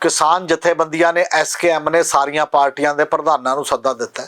ਕਿਸਾਨ ਜਥੇਬੰਦੀਆਂ ਨੇ ਐਸਕੇਐਮ ਨੇ ਸਾਰੀਆਂ ਪਾਰਟੀਆਂ ਦੇ ਪ੍ਰਧਾਨਾਂ ਨੂੰ ਸੱਦਾ ਦਿੱਤਾ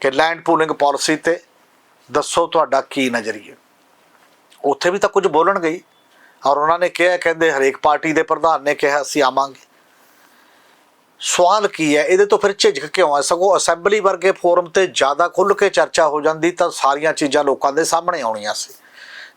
ਕਿ ਲੈਂਡ ਪੂਲਿੰਗ ਪਾਲਿਸੀ ਤੇ ਦੱਸੋ ਤੁਹਾਡਾ ਕੀ ਨਜ਼ਰੀਆ। ਉੱਥੇ ਵੀ ਤਾਂ ਕੁਝ ਬੋਲਣ ਗਈ ਔਰ ਉਹਨਾਂ ਨੇ ਕਿਹਾ, ਕਹਿੰਦੇ ਹਰੇਕ ਪਾਰਟੀ ਦੇ ਪ੍ਰਧਾਨ ਨੇ ਕਿਹਾ, ਅਸੀਂ ਆਵਾਂਗੇ। ਸਵਾਲ ਕੀ ਹੈ? ਇਹਦੇ ਤੋਂ ਫਿਰ ਝਿਜਕ ਕਿਉਂ ਆ ਸਗੋਂ ਅਸੈਂਬਲੀ ਵਰਗੇ ਫੋਰਮ ਤੇ ਜ਼ਿਆਦਾ ਖੁੱਲ੍ਹ ਕੇ ਚਰਚਾ ਹੋ ਜਾਂਦੀ ਤਾਂ ਸਾਰੀਆਂ ਚੀਜ਼ਾਂ ਲੋਕਾਂ ਦੇ ਸਾਹਮਣੇ ਆਉਣੀਆਂ ਸੀ।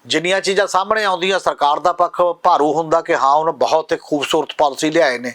ਜਿੰਨੀਆਂ ਚੀਜ਼ਾਂ ਸਾਹਮਣੇ ਆਉਂਦੀਆਂ, ਸਰਕਾਰ ਦਾ ਪੱਖ ਭਾਰੂ ਹੁੰਦਾ ਕਿ ਹਾਂ, ਉਹਨੇ ਬਹੁਤ ਇੱਕ ਖੂਬਸੂਰਤ ਪਾਲਿਸੀ ਲਿਆਏ ਨੇ,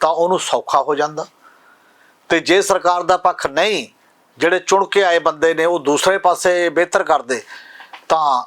ਤਾਂ ਉਹਨੂੰ ਸੌਖਾ ਹੋ ਜਾਂਦਾ। ਤੇ ਜੇ ਸਰਕਾਰ ਦਾ ਪੱਖ ਨਹੀਂ, ਜਿਹੜੇ ਚੁਣ ਕੇ ਆਏ ਬੰਦੇ ਨੇ, ਉਹ ਦੂਸਰੇ ਪਾਸੇ ਬਿਹਤਰ ਕਰਦੇ, ਤਾਂ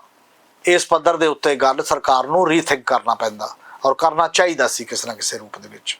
ਇਸ ਪੱਧਰ ਦੇ ਉੱਤੇ ਗੱਲ ਸਰਕਾਰ ਨੂੰ ਰੀਥਿੰਕ ਕਰਨਾ ਪੈਂਦਾ ਔਰ ਕਰਨਾ ਚਾਹੀਦਾ ਸੀ ਕਿਸੇ ਨਾ ਕਿਸੇ ਰੂਪ ਦੇ ਵਿੱਚ।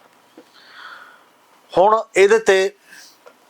ਹੁਣ ਇਹਦੇ ਤੇ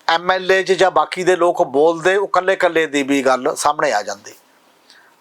ਐਮਐਲਏ ਚ ਜਾਂ ਬਾਕੀ ਦੇ ਲੋਕ ਬੋਲਦੇ, ਉਹ ਕੱਲੇ ਕੱਲੇ ਦੀ ਵੀ ਗੱਲ ਸਾਹਮਣੇ ਆ ਜਾਂਦੀ।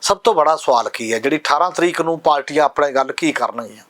ਸਭ ਤੋਂ ਬੜਾ ਸਵਾਲ ਕੀ ਹੈ? ਜਿਹੜੀ 18 ਤਰੀਕ ਨੂੰ ਪਾਰਟੀਆਂ ਆਪਣੇ ਗੱਲ ਕੀ ਕਰਨਗੀਆਂ?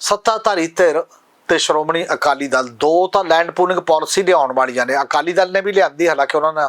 ਸੱਤਾਧਾਰੀ ਧਿਰ ਤੇ ਸ਼੍ਰੋਮਣੀ ਅਕਾਲੀ ਦਲ ਦੋ ਤਾਂ ਲੈਂਡ ਪੂਲਿੰਗ ਪਾਲਿਸੀ ਲਿਆਉਣ ਵਾਲੀਆਂ ਨੇ। ਅਕਾਲੀ ਦਲ ਨੇ ਵੀ ਲਿਆਂਦੀ, ਹਾਲਾਂਕਿ ਉਹਨਾਂ ਨੇ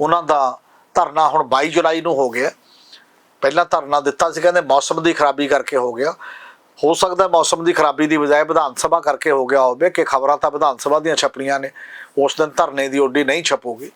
ਉਹਨਾਂ ਦਾ ਧਰਨਾ ਹੁਣ 22 ਜੁਲਾਈ ਨੂੰ ਹੋ ਗਿਆ। ਪਹਿਲਾਂ ਧਰਨਾ ਦਿੱਤਾ ਸੀ, ਕਹਿੰਦੇ ਮੌਸਮ ਦੀ ਖਰਾਬੀ ਕਰਕੇ ਹੋ ਗਿਆ। ਹੋ ਸਕਦਾ ਮੌਸਮ ਦੀ ਖਰਾਬੀ ਦੀ ਬਜਾਏ ਵਿਧਾਨ ਸਭਾ ਕਰਕੇ ਹੋ ਗਿਆ ਹੋਵੇ ਕਿ ਖਬਰਾਂ ਤਾਂ ਵਿਧਾਨ ਸਭਾ ਦੀਆਂ ਛਪਣੀਆਂ ਨੇ। ਉਸ ਦਿਨ ਧਰਨੇ ਦੀ ਓਡੀ ਨਹੀਂ ਛਪੂਗੀ।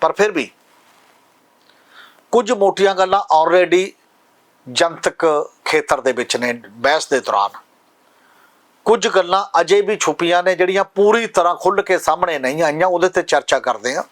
ਪਰ ਫਿਰ ਵੀ ਕੁਝ ਮੋਟੀਆਂ ਗੱਲਾਂ ਆਲਰੇਡੀ ਜਨਤਕ ਖੇਤਰ ਦੇ ਵਿੱਚ ਨੇ ਬਹਿਸ ਦੇ ਦੌਰਾਨ। ਕੁਝ ਗੱਲਾਂ ਅਜੇ ਵੀ ਛੁਪੀਆਂ ਨੇ ਜਿਹੜੀਆਂ ਪੂਰੀ ਤਰ੍ਹਾਂ ਖੁੱਲ੍ਹ ਕੇ ਸਾਹਮਣੇ ਨਹੀਂ ਆਈਆਂ, ਉਹਦੇ ਤੇ ਚਰਚਾ ਕਰਦੇ ਹਾਂ।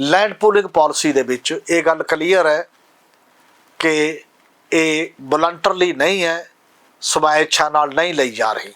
ਲੈਂਡ ਪੂਲਿੰਗ ਪਾਲਿਸੀ ਦੇ ਵਿੱਚ ਇਹ ਗੱਲ ਕਲੀਅਰ ਹੈ ਕਿ ਇਹ ਵਲੰਟਰਲੀ ਨਹੀਂ ਹੈ ਸਵੈ ਇੱਛਾ ਨਾਲ ਨਹੀਂ ਲਈ ਜਾ ਰਹੀ।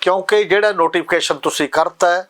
ਕਿਉਂਕਿ ਜਿਹੜਾ ਨੋਟੀਫਿਕੇਸ਼ਨ ਤੁਸੀਂ ਕਰਤਾ ਹੈ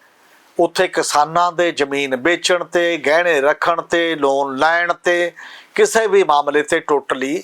ਉੱਥੇ ਕਿਸਾਨਾਂ ਦੇ ਜ਼ਮੀਨ ਵੇਚਣ ਤੇ, ਗਹਿਣੇ ਰੱਖਣ ਤੇ ਲੋਨ ਲੈਣ ਤੇ ਕਿਸੇ ਵੀ ਮਾਮਲੇ ਤੇ ਟੋਟਲੀ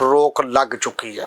ਰੋਕ ਲੱਗ ਚੁੱਕੀ ਹੈ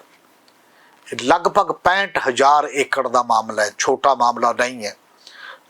ਇਹ ਲਗਭਗ 65000 ਏਕੜ ਦਾ ਮਾਮਲਾ ਹੈ, ਛੋਟਾ ਮਾਮਲਾ ਨਹੀਂ ਹੈ।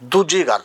ਦੂਜੀ ਗੱਲ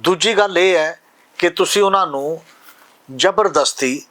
ਦੂਜੀ ਗੱਲ ਇਹ ਹੈ ਕਿ ਤੁਸੀਂ ਉਹਨਾਂ ਨੂੰ ਜ਼ਬਰਦਸਤੀ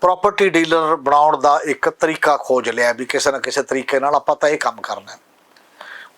ਪ੍ਰਾਪਰਟੀ ਡੀਲਰ ਬਣਾਉਣ ਦਾ ਇੱਕ ਤਰੀਕਾ ਖੋਜ ਲਿਆ ਵੀ ਕਿਸੇ ਨਾ ਕਿਸੇ ਤਰੀਕੇ ਨਾਲ ਆਪਾਂ ਤਾਂ ਇਹ ਕੰਮ ਕਰਨਾ ਹੈ।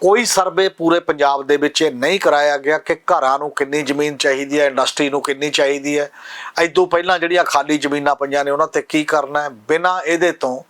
ਕੋਈ ਸਰਵੇ ਪੂਰੇ ਪੰਜਾਬ ਦੇ ਵਿੱਚ ਇਹ ਨਹੀਂ ਕਰਾਇਆ ਗਿਆ ਕਿ ਘਰਾਂ ਨੂੰ ਕਿੰਨੀ ਜ਼ਮੀਨ ਚਾਹੀਦੀ ਹੈ, ਇੰਡਸਟਰੀ ਨੂੰ ਕਿੰਨੀ ਚਾਹੀਦੀ ਹੈ। ਐਦੋਂ ਪਹਿਲਾਂ ਜਿਹੜੀਆਂ ਖਾਲੀ ਜ਼ਮੀਨਾਂ ਪਈਆਂ ਨੇ, ਉਹਨਾਂ ਤੇ ਕੀ ਕਰਨਾ ਹੈ? ਬਿਨਾਂ ਇਹਦੇ ਤੋਂ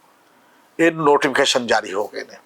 ਇਹ ਨੋਟੀਫਿਕੇਸ਼ਨ ਜਾਰੀ ਹੋ ਗਏ ਨੇ।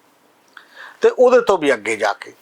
ਤੇ ਉਹਦੇ ਤੋਂ ਵੀ ਅੱਗੇ ਜਾ ਕੇ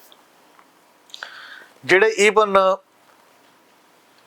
ਜਿਹੜੇ ਈਵਨ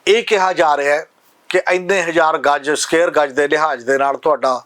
ਇਹ ਕਿਹਾ ਜਾ ਰਿਹਾ ਹੈ ਕਿ ਇੰਨੇ ਹਜ਼ਾਰ ਗਜ ਸਕੁਅਰ ਗਜ ਦੇ ਲਿਹਾਜ਼ ਦੇ ਨਾਲ ਤੁਹਾਡਾ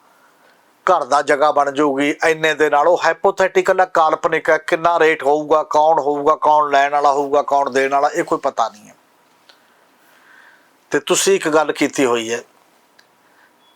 ਘਰ ਦਾ ਜਗ੍ਹਾ ਬਣ ਜਾਊਗੀ। ਇੰਨੇ ਦੇ ਨਾਲ ਉਹ ਹਾਈਪੋਥੈਟੀਕਲ ਹੈ ਕਾਲਪਨਿਕ ਹੈ ਕਿੰਨਾ ਰੇਟ ਹੋਊਗਾ, ਕੌਣ ਹੋਊਗਾ, ਕੌਣ ਲੈਣ ਵਾਲਾ ਹੋਊਗਾ, ਕੌਣ ਦੇਣ ਵਾਲਾ, ਇਹ ਕੋਈ ਪਤਾ ਨਹੀਂ ਹੈ। ਤੇ ਤੁਸੀਂ ਇੱਕ ਗੱਲ ਕੀਤੀ ਹੋਈ ਹੈ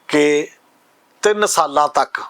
ਕਿ 3 ਸਾਲਾਂ ਤੱਕ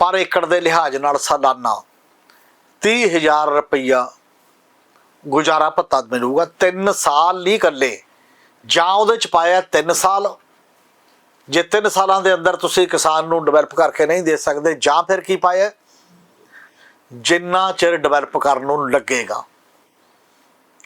ਪਰ ਏਕੜ ਦੇ ਲਿਹਾਜ਼ ਨਾਲ ਸਾਲਾਨਾ 30000 ਰੁਪਈਆ ਗੁਜ਼ਾਰਾ ਭੱਤਾ ਮਿਲੂਗਾ। 3 ਸਾਲ ਨਹੀਂ ਇਕੱਲੇ, ਜਾਂ ਉਹਦੇ ਚ ਪਾਇਆ 3 ਸਾਲ। ਜੇ 3 ਸਾਲਾਂ ਦੇ ਅੰਦਰ ਤੁਸੀਂ ਕਿਸਾਨ ਨੂੰ ਡਿਵੈਲਪ ਕਰਕੇ ਨਹੀਂ ਦੇ ਸਕਦੇ, ਜਾਂ ਫਿਰ ਕੀ ਪਾਇਆ? ਜਿੰਨਾ ਚਿਰ ਡਿਵੈਲਪ ਕਰਨ ਨੂੰ ਲੱਗੇਗਾ।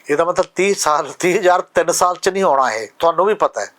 ਇਹਦਾ ਮਤਲਬ 30 ਸਾਲ 30000 3 ਸਾਲ ਚ ਨਹੀਂ ਹੋਣਾ ਇਹ, ਤੁਹਾਨੂੰ ਵੀ ਪਤਾ ਹੈ।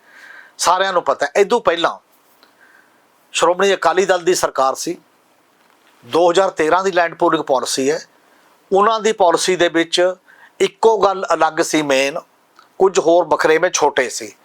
ਸਾਰਿਆਂ ਨੂੰ ਪਤਾ ਹੈ। ਇਦੋਂ ਪਹਿਲਾਂ ਸ਼੍ਰੋਮਣੀ ਅਕਾਲੀ ਦਲ ਦੀ ਸਰਕਾਰ ਸੀ। 2013 ਦੀ ਲੈਂਡ ਪੂਲਿੰਗ ਪਾਲਿਸੀ ਹੈ। ਉਹਨਾਂ ਦੀ ਪਾਲਿਸੀ ਦੇ ਵਿੱਚ ਇੱਕੋ ਗੱਲ ਅਲੱਗ ਸੀ ਮੇਨ ਕੁਝ ਹੋਰ ਬਖਰੇਵੇਂ ਛੋਟੇ ਸੀ।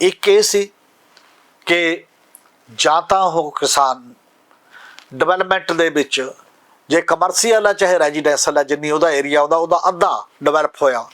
ਇੱਕ ਇਹ ਸੀ ਕਿ ਜਾਂ ਤਾਂ ਉਹ ਕਿਸਾਨ ਡਿਵੈਲਪਮੈਂਟ ਦੇ ਵਿੱਚ ਜੇ ਕਮਰਸ਼ੀਅਲ ਹੈ ਚਾਹੇ ਰੈਜ਼ੀਡੈਂਸ਼ੀਅਲ ਹੈ ਜਿੰਨੀ ਉਹਦਾ ਏਰੀਆ ਉਹਦਾ ਉਹਦਾ ਅੱਧਾ ਡਿਵੈਲਪ ਹੋਇਆ,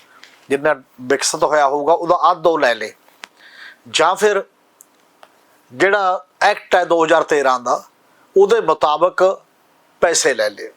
ਜਿੰਨਾ ਵਿਕਸਿਤ ਹੋਇਆ ਹੋਊਗਾ, ਉਹਦਾ ਅੱਧ ਉਹ ਲੈ ਲੇ। ਜਾਂ ਫਿਰ ਜਿਹੜਾ ਐਕਟ ਹੈ 2013 ਦਾ, ਉਹਦੇ ਮੁਤਾਬਕ ਪੈਸੇ ਲੈ ਲੇ।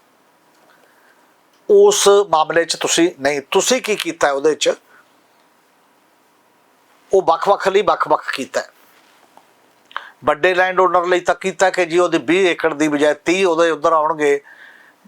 ਉਸ ਮਾਮਲੇ 'ਚ ਤੁਸੀਂ, ਨਹੀਂ, ਤੁਸੀਂ ਕੀ ਕੀਤਾ ਉਹਦੇ 'ਚ? ਉਹ ਵੱਖ-ਵੱਖ ਲਈ ਵੱਖ-ਵੱਖ ਕੀਤਾ। ਵੱਡੇ ਲੈਂਡ ਓਨਰ ਲਈ ਤਾਂ ਕੀਤਾ ਕਿ ਜੀ ਉਹਦੇ 20 ਏਕੜ ਦੀ ਬਜਾਏ 30 ਉਹਦੇ ਉਧਰ ਆਉਣਗੇ,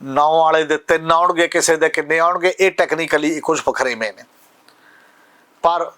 ਨੌ ਵਾਲੇ ਦੇ ਤਿੰਨ ਆਉਣਗੇ, ਕਿਸੇ ਦੇ ਕਿੰਨੇ ਆਉਣਗੇ, ਇਹ ਟੈਕਨੀਕਲੀ ਕੁਝ ਵੱਖਰੇਵੇਂ ਨੇ। ਪਰ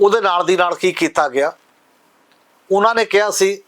ਉਹਦੇ ਨਾਲ ਦੀ ਨਾਲ ਕੀ ਕੀਤਾ ਗਿਆ? ਉਹਨਾਂ ਨੇ ਕਿਹਾ ਸੀ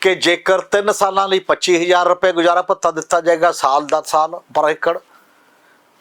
ਕਿ ਜੇਕਰ 3 ਸਾਲਾਂ ਲਈ 25000 ਰੁਪਏ ਗੁਜ਼ਾਰਾ ਭੱਤਾ ਦਿੱਤਾ ਜਾਏਗਾ, ਸਾਲ ਦਾ ਸਾਲ, ਪਰ ਏਕੜ,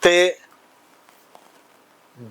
ਤੇ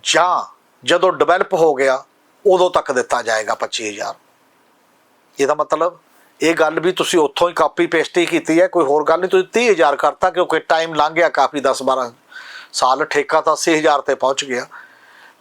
ਜਾਂ ਜਦੋਂ ਡਿਵੈਲਪ ਹੋ ਗਿਆ, ਉਦੋਂ ਤੱਕ ਦਿੱਤਾ ਜਾਏਗਾ 25000 ਇਹਦਾ ਮਤਲਬ ਇਹ ਗੱਲ ਵੀ ਤੁਸੀਂ ਉੱਥੋਂ ਹੀ ਕਾਪੀ ਪੇਸਟ ਹੀ ਕੀਤੀ ਹੈ, ਕੋਈ ਹੋਰ ਗੱਲ ਨਹੀਂ, ਤੁਸੀਂ 30000 ਕਰਤਾ ਕਿਉਂਕਿ ਟਾਈਮ ਲੰਘ ਗਿਆ ਕਾਫੀ 10 12 ਸਾਲ, ਠੇਕਾ ਤਾਂ 80000 ਤੇ ਪਹੁੰਚ ਗਿਆ।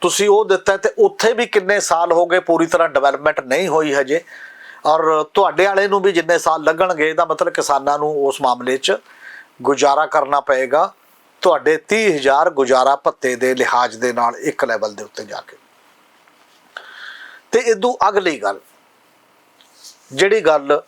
ਤੁਸੀਂ ਉਹ ਦਿੱਤਾ ਤੇ ਉੱਥੇ ਵੀ ਕਿੰਨੇ ਸਾਲ ਹੋ ਗਏ ਪੂਰੀ ਤਰ੍ਹਾਂ ਡਿਵੈਲਪਮੈਂਟ ਨਹੀਂ ਹੋਈ ਹਜੇ। ਔਰ ਤੁਹਾਡੇ ਵਾਲੇ ਨੂੰ ਵੀ ਜਿੰਨੇ ਸਾਲ ਲੱਗਣਗੇ ਇਹਦਾ ਮਤਲਬ ਕਿਸਾਨਾਂ ਨੂੰ ਉਸ ਮਾਮਲੇ 'ਚ ਗੁਜ਼ਾਰਾ ਕਰਨਾ ਪਏਗਾ। ਤੁਹਾਡੇ 30000 ਗੁਜ਼ਾਰਾ ਭੱਤੇ ਦੇ ਲਿਹਾਜ਼ ਦੇ ਨਾਲ ਇੱਕ ਲੈਵਲ ਦੇ ਉੱਤੇ ਜਾ ਕੇ। ਤੇ ਇਦੋਂ ਅਗਲੀ ਗੱਲ ਜਿਹੜੀ ਗੱਲ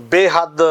ਬੇਹੱਦ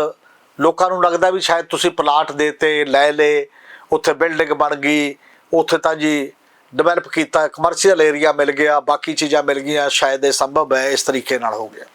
ਲੋਕਾਂ ਨੂੰ ਲੱਗਦਾ ਵੀ ਸ਼ਾਇਦ ਤੁਸੀਂ ਪਲਾਟ ਦੇਤੇ, ਲੈ ਲੇ ਉੱਥੇ ਬਿਲਡਿੰਗ ਬਣ ਗਈ, ਉੱਥੇ ਤਾਂ ਜੀ ਡਿਵੈਲਪ ਕੀਤਾ ਕਮਰਸ਼ੀਅਲ ਏਰੀਆ ਮਿਲ ਗਿਆ, ਬਾਕੀ ਚੀਜ਼ਾਂ ਮਿਲ ਗਈਆਂ, ਸ਼ਾਇਦ ਇਹ ਸੰਭਵ ਹੈ, ਇਸ ਤਰੀਕੇ ਨਾਲ ਹੋ ਗਿਆ।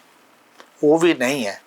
ਉਹ ਵੀ ਨਹੀਂ ਹੈ।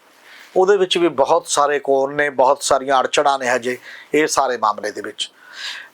ਉਹਦੇ ਵਿੱਚ ਵੀ ਬਹੁਤ ਸਾਰੇ ਕੋਣ ਨੇ, ਬਹੁਤ ਸਾਰੀਆਂ ਅੜਚਣਾਂ ਨੇ ਹਜੇ, ਇਹ ਸਾਰੇ ਮਾਮਲੇ ਦੇ ਵਿੱਚ।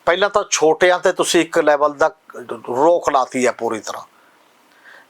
ਪਹਿਲਾਂ ਤਾਂ ਛੋਟਿਆਂ ਤੇ ਤੁਸੀਂ ਇੱਕ ਲੈਵਲ ਦਾ ਰੋਕ ਲਾਤੀ ਹੈ ਪੂਰੀ ਤਰ੍ਹਾਂ।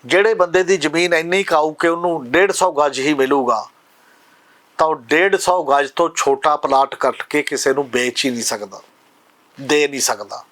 ਜਿਹੜੇ ਬੰਦੇ ਦੀ ਜ਼ਮੀਨ ਇੰਨੀ ਕਾਊ ਕਿ ਉਹਨੂੰ 150 ਗਜ ਹੀ ਮਿਲੂਗਾ, ਤਾਂ ਉਹ 150 ਗਜ ਤੋਂ ਛੋਟਾ ਪਲਾਟ ਕੱਟ ਕੇ ਕਿਸੇ ਨੂੰ ਵੇਚ ਹੀ ਨਹੀਂ ਸਕਦਾ, ਦੇ ਨਹੀਂ ਸਕਦਾ।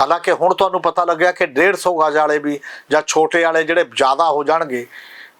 ਹਾਲਾਂਕਿ ਹੁਣ ਤੁਹਾਨੂੰ ਪਤਾ ਲੱਗਿਆ ਕਿ 150 ਗਜ ਵਾਲੇ ਵੀ ਜਾਂ ਛੋਟੇ ਵਾਲੇ ਜਿਹੜੇ ਜ਼ਿਆਦਾ ਹੋ ਜਾਣਗੇ,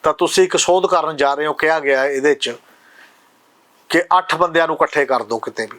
ਤਾਂ ਤੁਸੀਂ ਇੱਕ ਸੋਧ ਕਰਨ ਜਾ ਰਹੇ ਹੋ ਕਿਹਾ ਗਿਆ ਇਹਦੇ 'ਚ ਕਿ 8 ਬੰਦਿਆਂ ਨੂੰ ਇਕੱਠੇ ਕਰ ਦਿਓ ਕਿਤੇ ਵੀ।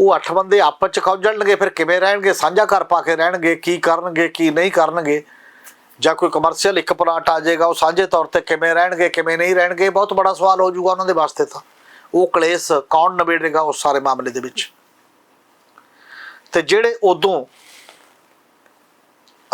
ਉਹ 8 ਬੰਦੇ ਆਪਸ 'ਚ ਖੌਜਣਗੇ ਫਿਰ ਕਿਵੇਂ ਰਹਿਣਗੇ? ਸਾਂਝਾ ਘਰ ਪਾ ਕੇ ਰਹਿਣਗੇ, ਕੀ ਕਰਨਗੇ, ਕੀ ਨਹੀਂ ਕਰਨਗੇ? ਜਾਂ ਕੋਈ ਕਮਰਸ਼ੀਅਲ ਇੱਕ ਪਲਾਟ ਆ ਜਾਏਗਾ, ਉਹ ਸਾਂਝੇ ਤੌਰ ਤੇ ਕਿਵੇਂ ਰਹਿਣਗੇ, ਕਿਵੇਂ ਨਹੀਂ ਰਹਿਣਗੇ, ਬਹੁਤ ਬੜਾ ਸਵਾਲ ਹੋ ਜਾਊਗਾ ਉਹਨਾਂ ਦੇ ਵਾਸਤੇ ਤਾਂ। ਉਹ ਕਲੇਸ਼ ਕੌਣ ਨਿਬੇੜੇਗਾ ਉਸ ਸਾਰੇ ਮਾਮਲੇ ਦੇ ਵਿੱਚ? ਤੇ ਜਿਹੜੇ ਉਦੋਂ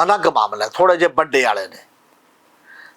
ਅਲੱਗ ਮਾਮਲਾ ਹੈ ਥੋੜੇ ਜਿਹੇ ਵੱਡੇ ਵਾਲੇ ਨੇ।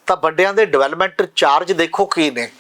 ਤਾਂ ਵੱਡਿਆਂ ਦੇ ਡਿਵੈਲਪਮੈਂਟ ਚਾਰਜ ਦੇਖੋ ਕੀ ਨੇ।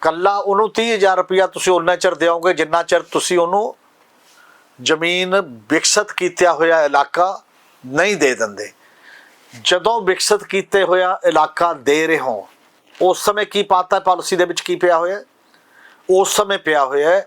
ਕੱਲਾ ਉਹਨੂੰ 30000 ਰੁਪਇਆ ਤੁਸੀਂ ਉਹਨਾਂ ਚਿਰ ਦਿਓਗੇ, ਜਿੰਨਾ ਚਿਰ ਤੁਸੀਂ ਉਹਨੂੰ ਜ਼ਮੀਨ ਵਿਕਸਿਤ ਕੀਤਾ ਹੋਇਆ ਇਲਾਕਾ ਨਹੀਂ ਦੇ ਦਿੰਦੇ। ਜਦੋਂ ਵਿਕਸਿਤ ਕੀਤੇ ਹੋਇਆ ਇਲਾਕਾ ਦੇ ਰਹੇ ਹੋ, ਉਸ ਸਮੇਂ ਕੀ ਪਾਤਾ, ਪਾਲਿਸੀ ਦੇ ਵਿੱਚ ਕੀ ਪਿਆ ਹੋਇਆ? ਉਸ ਸਮੇਂ ਪਿਆ ਹੋਇਆ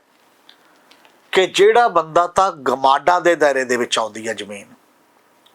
ਕਿ ਜਿਹੜਾ ਬੰਦਾ ਤਾਂ ਗਮਾਡਾ ਦੇ ਦਾਇਰੇ ਦੇ ਵਿੱਚ ਆਉਂਦੀ ਹੈ ਜ਼ਮੀਨ,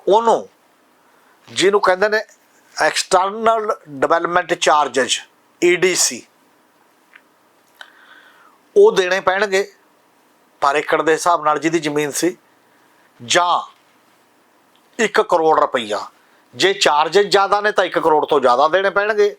ਉਹਨੂੰ ਜਿਹਨੂੰ ਕਹਿੰਦੇ ਨੇ ਐਕਸਟਰਨਲ ਡਿਵੈਲਪਮੈਂਟ ਚਾਰजेस EDC ਉਹ ਦੇਣੇ ਪੈਣਗੇ ਪਰ ਏਕੜ ਦੇ ਹਿਸਾਬ ਨਾਲ ਜਿਹਦੀ ਜ਼ਮੀਨ ਸੀ, ਜਾਂ 1 ਕਰੋੜ ਰੁਪਈਆ ਜੇ ਚਾਰजेस ਜ਼ਿਆਦਾ ਨੇ ਤਾਂ 1 ਕਰੋੜ ਤੋਂ ਜ਼ਿਆਦਾ ਦੇਣੇ ਪੈਣਗੇ।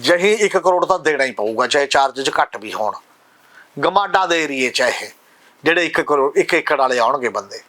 ਜਹੀ 1 ਕਰੋੜ ਤਾਂ ਦੇਣਾ ਹੀ ਪਊਗਾ, ਚਾਹੇ ਚਾਰजेस ਘੱਟ ਵੀ ਹੋਣ। ਗਮਾਡਾ ਦੇ ਏਰੀਏ ਚਾਹੇ, ਜਿਹੜੇ 1 ਕਰੋੜ 1 ਏਕੜ ਵਾਲੇ ਆਉਣਗੇ ਬੰਦੇ।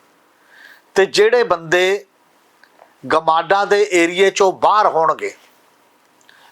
ਤੇ ਜਿਹੜੇ ਬੰਦੇ ਗਮਾਡਾ ਦੇ ਏਰੀਏ ਚੋਂ ਬਾਹਰ ਹੋਣਗੇ,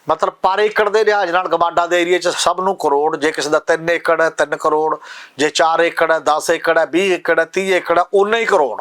ਮਤਲਬ ਪਰ ਏਕੜ ਦੇ ਲਿਹਾਜ਼ ਨਾਲ ਗਮਾਡਾ ਦੇ ਏਰੀਏ 'ਚ ਸਭ ਨੂੰ ਕਰੋੜ, ਜੇ ਕਿਸੇ ਦਾ 3 ਏਕੜ ਹੈ 3 ਕਰੋੜ, ਜੇ 4 ਏਕੜ ਹੈ 10 ਏਕੜ ਹੈ 20 ਏਕੜ ਹੈ 30 ਏਕੜ ਹੈ ਉਨੇ ਹੀ ਕਰੋੜ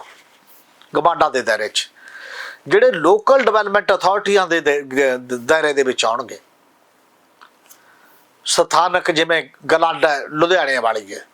ਗਮਾਡਾ ਦੇ ਦਾਇਰੇ 'ਚ। ਜਿਹੜੇ ਲੋਕਲ ਡਿਵੈਲਪਮੈਂਟ ਅਥਾਰਟੀਆਂ ਦੇ ਦਾਇਰੇ ਦੇ ਵਿੱਚ ਆਉਣਗੇ। ਸਥਾਨਕ ਜਿਵੇਂ ਗਲਾਡਾ ਲੁਧਿਆਣੇ ਵਾਲੀ ਹੈ,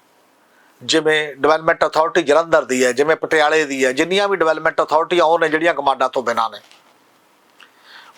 ਜਿਵੇਂ ਡਿਵੈਲਪਮੈਂਟ ਅਥਾਰਟੀ ਜਲੰਧਰ ਦੀ ਹੈ, ਜਿਵੇਂ ਪਟਿਆਲੇ ਦੀ ਹੈ, ਜਿੰਨੀਆਂ ਵੀ ਡਿਵੈਲਪਮੈਂਟ ਅਥਾਰਟੀਆਂ ਉਹ ਨੇ ਜਿਹੜੀਆਂ ਕਮਾਂਡਾਂ ਤੋਂ ਬਿਨਾਂ ਨੇ।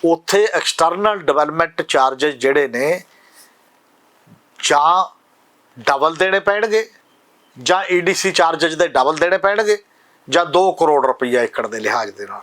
ਉੱਥੇ ਐਕਸਟਰਨਲ ਡਿਵੈਲਪਮੈਂਟ ਚਾਰजेस ਜਿਹੜੇ ਨੇ, ਜਾਂ ਡਬਲ ਦੇਣੇ ਪੈਣਗੇ, ਜਾਂ ਈਡੀਸੀ ਚਾਰजेस ਦੇ ਡਬਲ ਦੇਣੇ ਪੈਣਗੇ, ਜਾਂ 2 ਕਰੋੜ ਰੁਪਈਆ ਏਕੜ ਦੇ ਲਿਹਾਜ਼ ਦੇ ਨਾਲ।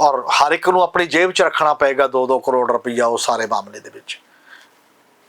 ਔਰ ਹਰ ਇੱਕ ਨੂੰ ਆਪਣੀ ਜੇਬ 'ਚ ਰੱਖਣਾ ਪਏਗਾ 2-2 ਕਰੋੜ ਰੁਪਈਆ ਉਹ ਸਾਰੇ ਮਾਮਲੇ ਦੇ ਵਿੱਚ।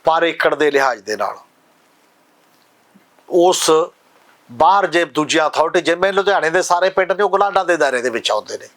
ਪਰ ਏਕੜ ਦੇ ਲਿਹਾਜ਼ ਦੇ ਨਾਲ। ਉਸ ਬਾਹਰ ਜੇ ਦੂਜੀਆਂ ਅਥਾਰਟੀ ਜਿਵੇਂ ਲੁਧਿਆਣੇ ਦੇ ਸਾਰੇ ਪਿੰਡ ਨੇ, ਉਹ ਗੁਲਾਡਾ ਦੇ ਦਾਇਰੇ ਦੇ ਵਿੱਚ ਆਉਂਦੇ ਨੇ।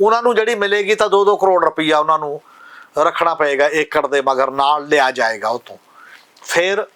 ਉਹਨਾਂ ਨੂੰ ਜਿਹੜੀ ਮਿਲੇਗੀ ਤਾਂ 2-2 ਕਰੋੜ ਰੁਪਈਆ ਉਹਨਾਂ ਨੂੰ ਰੱਖਣਾ ਪਏਗਾ ਏਕੜ ਦੇ, ਮਗਰ ਨਾਲ ਲਿਆ ਜਾਏਗਾ ਉਹ ਤੋਂ। ਫਿਰ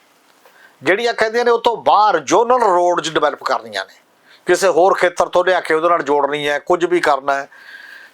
ਜਿਹੜੀਆਂ ਕਹਿੰਦੀਆਂ ਨੇ ਉਹ ਤੋਂ ਬਾਹਰ ਜ਼ੋਨਲ ਰੋਡਸ ਡਿਵੈਲਪ ਕਰਨੀਆਂ ਨੇ। ਕਿਸੇ ਹੋਰ ਖੇਤਰ ਤੋਂ ਲਿਆ ਕੇ ਉਹਦੇ ਨਾਲ ਜੋੜਨੀ ਹੈ, ਕੁਝ ਵੀ ਕਰਨਾ ਹੈ।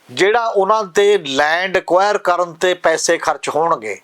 ਜਿਹੜਾ ਉਹਨਾਂ ਤੇ ਲੈਂਡ ਐਕਵਾਇਰ ਕਰਨ ਤੇ ਪੈਸੇ ਖਰਚ ਹੋਣਗੇ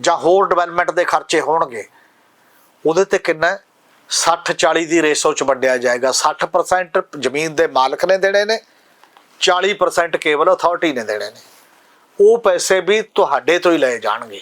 ਜਾਂ ਹੋਰ ਡਿਵੈਲਪਮੈਂਟ ਦੇ ਖਰਚੇ ਹੋਣਗੇ, ਉਹਦੇ ਤੇ ਕਿੰਨਾ 60 40 ਦੀ ਰੇਸ਼ੋ ਚ ਵੰਡਿਆ ਜਾਏਗਾ। 60% ਜ਼ਮੀਨ ਦੇ ਮਾਲਕ ਨੇ ਦੇਣੇ ਨੇ 40% ਕੇਵਲ ਅਥਾਰਟੀ ਨੇ ਦੇਣੇ ਨੇ। ਉਹ ਪੈਸੇ ਵੀ ਤੁਹਾਡੇ ਤੋਂ ਹੀ ਲਏ ਜਾਣਗੇ।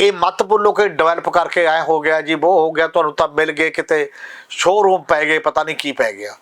ਇਹ ਮਤ ਭੁੱਲੋ ਕਿ ਡਿਵੈਲਪ ਕਰਕੇ ਆਏ ਹੋ ਗਿਆ ਜੀ ਉਹ ਹੋ ਗਿਆ, ਤੁਹਾਨੂੰ ਤਾਂ ਮਿਲ ਗਏ ਕਿਤੇ ਸ਼ੋਰੂਮ ਪੈ ਗਏ, ਪਤਾ ਨਹੀਂ ਕੀ ਪੈ ਗਿਆ।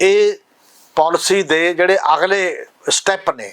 ਇਹ ਪਾਲਿਸੀ ਦੇ ਜਿਹੜੇ ਅਗਲੇ ਸਟੈਪ ਨੇ,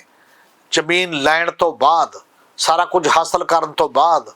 ਜ਼ਮੀਨ ਲੈਣ ਤੋਂ ਬਾਅਦ, ਸਾਰਾ ਕੁਝ ਹਾਸਲ ਕਰਨ ਤੋਂ ਬਾਅਦ,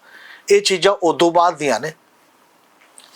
ਇਹ ਚੀਜ਼ਾਂ ਉਦੋਂ ਬਾਅਦ ਦੀਆਂ ਨੇ।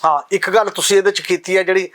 ਹਾਂ, ਇੱਕ ਗੱਲ ਤੁਸੀਂ ਇਹਦੇ ਚ ਕੀਤੀ ਹੈ ਜਿਹੜੀ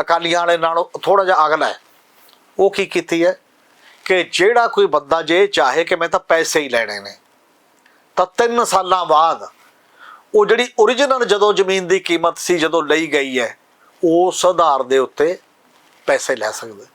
ਅਕਾਲੀਆਂ ਵਾਲੇ ਨਾਲੋਂ ਥੋੜਾ ਜਿਹਾ ਅਗਲਾ ਹੈ। ਉਹ ਕੀ ਕੀਤੀ ਹੈ ਕਿ ਜਿਹੜਾ ਕੋਈ ਬੰਦਾ ਜੇ ਚਾਹੇ ਕਿ ਮੈਂ ਤਾਂ ਪੈਸੇ ਹੀ ਲੈਣੇ ਨੇ, ਤਾਂ 3 ਸਾਲਾਂ ਬਾਅਦ ਉਹ ਜਿਹੜੀ origignal ਜਦੋਂ ਜ਼ਮੀਨ ਦੀ ਕੀਮਤ ਸੀ, ਜਦੋਂ ਲਈ ਗਈ ਹੈ ਉਸ ਆਧਾਰ ਦੇ ਉੱਤੇ ਪੈਸੇ ਲੈ ਸਕਦੇ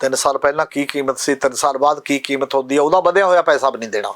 3 ਸਾਲ ਪਹਿਲਾਂ ਕੀ ਕੀਮਤ ਸੀ 3 ਸਾਲ ਬਾਅਦ ਕੀ ਕੀਮਤ ਹੁੰਦੀ ਹੈ, ਉਹਦਾ ਵਧਿਆ ਹੋਇਆ ਪੈਸਾ ਵੀ ਨਹੀਂ ਦੇਣਾ।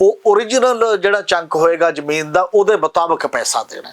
ਉਹ origignal ਜਿਹੜਾ ਚੰਕ ਹੋਏਗਾ ਜ਼ਮੀਨ ਦਾ, ਉਹਦੇ ਮੁਤਾਬਕ ਪੈਸਾ ਦੇਣਾ।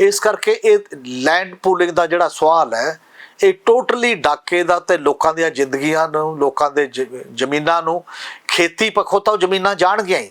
ਇਸ ਕਰਕੇ ਇਹ ਲੈਂਡ ਪੂਲਿੰਗ ਦਾ ਜਿਹੜਾ ਸਵਾਲ ਹੈ, ਇਹ ਟੋਟਲੀ ਡਾਕੇ ਦਾ ਤੇ ਲੋਕਾਂ ਦੀਆਂ ਜ਼ਿੰਦਗੀਆਂ ਨੂੰ, ਲੋਕਾਂ ਦੇ ਜ਼ਮੀਨਾਂ ਨੂੰ, ਖੇਤੀ ਪੱਖੋਂ ਤਾਂ ਉਹ ਜ਼ਮੀਨਾਂ ਜਾਣਗੀਆਂ ਹੀ।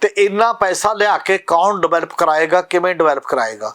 ਤੇ ਇੰਨਾ ਪੈਸਾ ਲਿਆ ਕੇ ਕੌਣ ਡਿਵੈਲਪ ਕਰਾਏਗਾ, ਕਿਵੇਂ ਡਿਵੈਲਪ ਕਰਾਏਗਾ?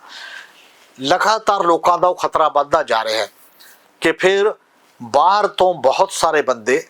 ਲਗਾਤਾਰ ਲੋਕਾਂ ਦਾ ਉਹ ਖਤਰਾ ਵੱਧਦਾ ਜਾ ਰਿਹਾ ਹੈ। ਕਿ ਫਿਰ ਬਾਹਰ ਤੋਂ ਬਹੁਤ ਸਾਰੇ ਬੰਦੇ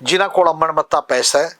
ਜਿਨ੍ਹਾਂ ਕੋਲ ਅਮਨ ਮੱਤਾ ਪੈਸਾ ਹੈ,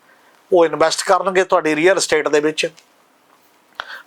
ਉਹ ਇਨਵੈਸਟ ਕਰਨਗੇ ਤੁਹਾਡੀ ਰੀਅਲ ਏਸਟੇਟ ਦੇ ਵਿੱਚ।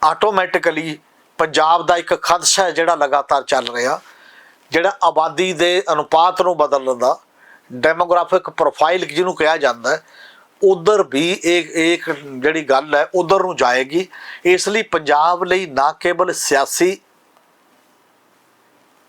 ਆਟੋਮੈਟਿਕਲੀ ਪੰਜਾਬ ਦਾ ਇੱਕ ਖਦਸ਼ਾ ਹੈ ਜਿਹੜਾ ਲਗਾਤਾਰ ਚੱਲ ਰਿਹਾ, ਜਿਹੜਾ ਆਬਾਦੀ ਦੇ ਅਨੁਪਾਤ ਨੂੰ ਬਦਲਣ ਦਾ ਡੈਮੋਗ੍ਰਾਫਿਕ ਪ੍ਰੋਫਾਈਲ ਜਿਹਨੂੰ ਕਿਹਾ ਜਾਂਦਾ ਹੈ, ਉਧਰ ਵੀ ਇੱਕ ਇੱਕ ਜਿਹੜੀ ਗੱਲ ਹੈ, ਉਧਰ ਨੂੰ ਜਾਏਗੀ। ਇਸ ਲਈ ਪੰਜਾਬ ਲਈ ਨਾ ਕੇਵਲ ਸਿਆਸੀ,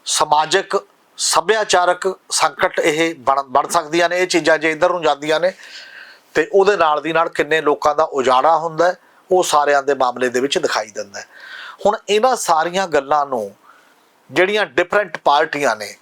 ਸਮਾਜਿਕ ਸੱਭਿਆਚਾਰਕ ਸੰਕਟ ਇਹ ਬਣ ਬਣ ਸਕਦੀਆਂ ਨੇ, ਇਹ ਚੀਜ਼ਾਂ ਜੇ ਇਧਰ ਨੂੰ ਜਾਂਦੀਆਂ ਨੇ, ਤੇ ਉਹਦੇ ਨਾਲ ਦੀ ਨਾਲ ਕਿੰਨੇ ਲੋਕਾਂ ਦਾ ਉਜਾੜਾ ਹੁੰਦਾ ਉਹ ਸਾਰਿਆਂ ਦੇ ਮਾਮਲੇ ਦੇ ਵਿੱਚ ਦਿਖਾਈ ਦਿੰਦਾ ਹੁਣ ਇਹਨਾਂ ਸਾਰੀਆਂ ਗੱਲਾਂ ਨੂੰ ਜਿਹੜੀਆਂ ਡਿਫਰੈਂਟ ਪਾਰਟੀਆਂ ਨੇ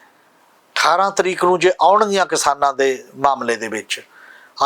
18 ਤਰੀਕ ਨੂੰ ਜੇ ਆਉਣਗੀਆਂ ਕਿਸਾਨਾਂ ਦੇ ਮਾਮਲੇ ਦੇ ਵਿੱਚ,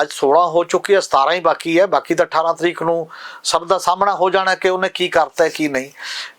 ਅੱਜ 16 ਹੋ ਚੁੱਕੀ ਹੈ 17 ਹੀ ਬਾਕੀ ਹੈ, ਬਾਕੀ ਤਾਂ 18 ਤਰੀਕ ਨੂੰ ਸਭ ਦਾ ਸਾਹਮਣਾ ਹੋ ਜਾਣਾ ਕਿ ਉਹਨੇ ਕੀ ਕਰਤਾ ਕੀ ਨਹੀਂ।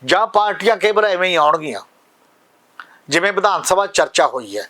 ਜਾਂ ਪਾਰਟੀਆਂ ਕਈ ਵਾਰ ਐਵੇਂ ਹੀ ਆਉਣਗੀਆਂ। ਜਿਵੇਂ ਵਿਧਾਨ ਸਭਾ ਚਰਚਾ ਹੋਈ ਹੈ।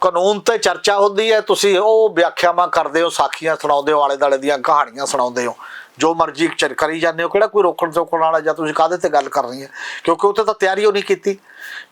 ਕਾਨੂੰਨ ਤੇ ਚਰਚਾ ਹੁੰਦੀ ਹੈ, ਤੁਸੀਂ ਉਹ ਵਿਆਖਿਆਵਾਂ ਕਰਦੇ ਹੋ, ਸਾਖੀਆਂ ਸੁਣਾਉਂਦੇ ਹੋ ਆਲੇ ਦੁਆਲੇ ਦੀਆਂ ਕਹਾਣੀਆਂ ਸੁਣਾਉਂਦੇ ਹੋ। ਜੋ ਮਰਜ਼ੀ ਚਰ ਕਰੀ ਜਾਂਦੇ ਹੋ, ਕਿਹੜਾ ਕੋਈ ਰੋਕਣ ਟੋਕਣ ਵਾਲਾ ਜਾਂ ਤੁਸੀਂ ਕਾਹਦੇ ਤੇ ਗੱਲ ਕਰ ਰਹੀ ਹੈ ਕਿਉਂਕਿ ਉੱਥੇ ਤਾਂ ਤਿਆਰੀ ਉਹ ਨਹੀਂ ਕੀਤੀ।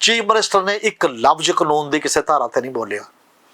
ਚੀਫ ਮਿਨਿਸਟਰ ਨੇ ਇੱਕ ਲਫ਼ਜ਼ ਕਾਨੂੰਨ ਦੀ ਕਿਸੇ ਧਾਰਾ ਤੇ ਨਹੀਂ ਬੋਲਿਆ,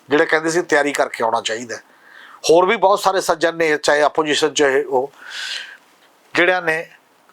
ਜਿਹੜੇ ਕਹਿੰਦੇ ਸੀ ਤਿਆਰੀ ਕਰਕੇ ਆਉਣਾ ਚਾਹੀਦਾ। ਹੋਰ ਵੀ ਬਹੁਤ ਸਾਰੇ ਸੱਜਣ ਨੇ, ਚਾਹੇ ਆਪੋਜੀਸ਼ਨ ਚਾਹੇ ਉਹ, ਜਿਹੜਿਆਂ ਨੇ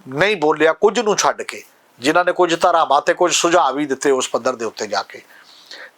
ਨਹੀਂ ਬੋਲਿਆ ਕੁਝ ਨੂੰ ਛੱਡ ਕੇ। ਜਿਨ੍ਹਾਂ ਨੇ ਕੁਝ ਧਾਰਾਵਾਂ ਤੇ ਕੁਝ ਸੁਝਾਅ ਵੀ ਦਿੱਤੇ ਉਸ ਪੱਧਰ ਦੇ ਉੱਤੇ ਜਾ ਕੇ।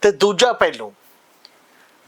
ਤੇ ਦੂਜਾ ਪਹਿਲੂ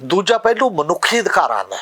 ਦੂਜਾ ਪਹਿਲੂ ਮਨੁੱਖੀ ਅਧਿਕਾਰਾਂ ਦਾ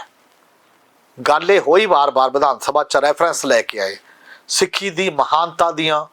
ਗੱਲ ਇਹ ਹੋਈ ਵਾਰ-ਵਾਰ ਵਿਧਾਨ ਸਭਾ ਚ ਰੈਫਰੈਂਸ ਲੈ ਕੇ ਆਏ। ਸਿੱਖੀ ਦੀ ਮਹਾਨਤਾ ਦੀਆਂ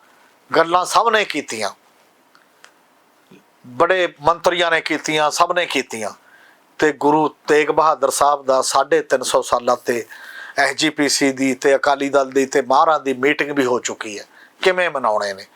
ਗੱਲਾਂ ਸਭ ਨੇ ਕੀਤੀਆਂ। ਬੜੇ ਮੰਤਰੀਆਂ ਨੇ ਕੀਤੀਆਂ, ਸਭ ਨੇ ਕੀਤੀਆਂ। ਤੇ ਗੁਰੂ ਤੇਗ ਬਹਾਦਰ ਸਾਹਿਬ ਦਾ 350 ਸਾਲਾਂ ਤੇ ਐਸਜੀਪੀਸੀ ਦੀ ਤੇ ਅਕਾਲੀ ਦਲ ਦੀ ਤੇ ਮਹਾਰਾਜ ਦੀ ਮੀਟਿੰਗ ਵੀ ਹੋ ਚੁੱਕੀ ਹੈ। ਕਿਵੇਂ ਮਨਾਉਣੇ ਨੇ?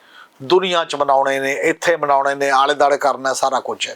ਦੁਨੀਆ 'ਚ ਮਨਾਉਣੇ ਨੇ, ਇੱਥੇ ਮਨਾਉਣੇ ਨੇ ਆਲੇ ਦਾਲੇ ਕਰਨਾ, ਸਾਰਾ ਕੁਝ ਹੈ।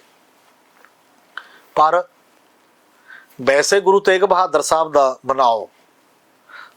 ਪਰ ਵੈਸੇ ਗੁਰੂ ਤੇਗ ਬਹਾਦਰ ਸਾਹਿਬ ਦਾ ਮਨਾਓ,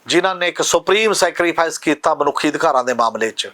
ਜਿਨ੍ਹਾਂ ਨੇ ਇੱਕ ਸੁਪਰੀਮ ਸੈਕਰੀਫਾਈਸ ਕੀਤਾ ਮਨੁੱਖੀ ਅਧਿਕਾਰਾਂ ਦੇ ਮਾਮਲੇ 'ਚ,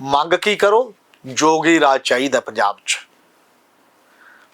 ਮੰਗ ਕੀ ਕਰੋ? ਜੋਗੀ ਰਾਜ ਚਾਹੀਦਾ ਪੰਜਾਬ 'ਚ।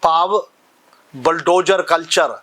ਭਾਵ ਬਲਡੋਜ਼ਰ ਕਲਚਰ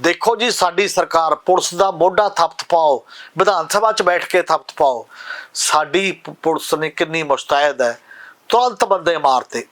ਦੇਖੋ ਜੀ, ਸਾਡੀ ਸਰਕਾਰ ਪੁਲਿਸ ਦਾ ਮੋਢਾ ਥਪਥ ਪਾਓ, ਵਿਧਾਨ ਸਭਾ 'ਚ ਬੈਠ ਕੇ ਥਪਥ ਪਾਓ। ਸਾਡੀ ਪੁਲਿਸ ਨੇ ਕਿੰਨੀ ਮੁਸਤੈਦ ਹੈ। ਤੁਰੰਤ ਬੰਦੇ ਮਾਰਤੇ।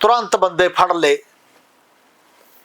ਤੁਰੰਤ ਬੰਦੇ ਫੜ ਲਏ।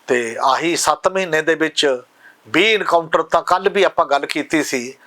ਤੇ ਆਹੀ 7 ਮਹੀਨੇ ਦੇ ਵਿੱਚ 20 ਇਨਕਾਊਂਟਰ ਤਾਂ ਕੱਲ ਵੀ ਆਪਾਂ ਗੱਲ ਕੀਤੀ ਸੀ।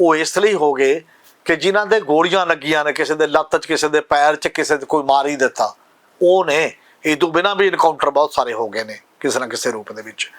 ਉਹ ਇਸ ਲਈ ਹੋ ਗਏ ਕਿ ਜਿਨ੍ਹਾਂ ਦੇ ਗੋਲੀਆਂ ਲੱਗੀਆਂ ਨੇ, ਕਿਸੇ ਦੇ ਲੱਤ 'ਚ, ਕਿਸੇ ਦੇ ਪੈਰ 'ਚ, ਕਿਸੇ ਦੇ ਕੋਈ ਮਾਰ ਹੀ ਦਿੱਤਾ। ਉਹ ਨੇ ਇਹ ਤੋਂ ਬਿਨਾਂ ਵੀ ਇਨਕਾਊਂਟਰ ਬਹੁਤ ਸਾਰੇ ਹੋ ਗਏ ਨੇ ਕਿਸੇ ਨਾ ਕਿਸੇ ਰੂਪ ਦੇ ਵਿੱਚ।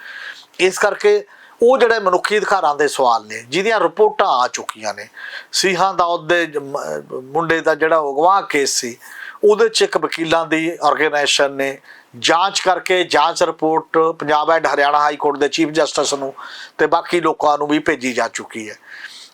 ਇਸ ਕਰਕੇ ਉਹ ਜਿਹੜੇ ਮਨੁੱਖੀ ਅਧਿਕਾਰਾਂ ਦੇ ਸਵਾਲ ਨੇ, ਜਿਹਦੀਆਂ ਰਿਪੋਰਟਾਂ ਆ ਚੁੱਕੀਆਂ ਨੇ ਸੀਹਾਂ ਦਾ ਉਹਦੇ ਮੁੰਡੇ ਦਾ ਜਿਹੜਾ ਅਗਵਾ ਕੇਸ ਸੀ, ਉਹਦੇ 'ਚ ਇੱਕ ਵਕੀਲਾਂ ਦੀ ਆਰਗੇਨਾਈਜੇਸ਼ਨ ਨੇ ਜਾਂਚ ਕਰਕੇ ਜਾਂਚ report Punjab and Haryana high court ਦੇ ਚੀਫ ਜਸਟਿਸ ਨੂੰ ਤੇ ਬਾਕੀ ਲੋਕਾਂ ਨੂੰ ਵੀ ਭੇਜੀ ਜਾ ਚੁੱਕੀ ਹੈ।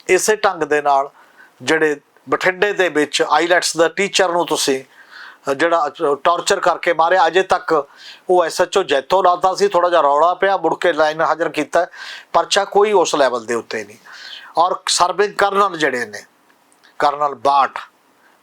ਇਸੇ ਢੰਗ ਦੇ ਨਾਲ ਜਿਹੜੇ ਬਠਿੰਡੇ ਦੇ ਵਿੱਚ ਆਈਲੈਟਸ ਦਾ ਟੀਚਰ ਨੂੰ ਤੁਸੀਂ ਜਿਹੜਾ ਟਾਰਚਰ ਕਰਕੇ ਮਾਰਿਆ ਅਜੇ ਤੱਕ ਉਹ ਐਸਐਚਓ ਜੈਤੋ ਲਾਤਾ ਸੀ ਥੋੜਾ ਜਿਹਾ ਰੌਲਾ ਪਿਆ ਮੁੜ ਕੇ ਲਾਈਨ ਹਾਜ਼ਰ ਕੀਤਾ ਪਰਚਾ ਕੋਈ ਉਸ ਲੈਵਲ ਦੇ ਉੱਤੇ ਨਹੀਂ। ਔਰ ਸਰਵਿੰਗ ਕਰਨਲ ਜਿਹੜੇ ਨੇ ਕਰਨਲ ਬਾਟ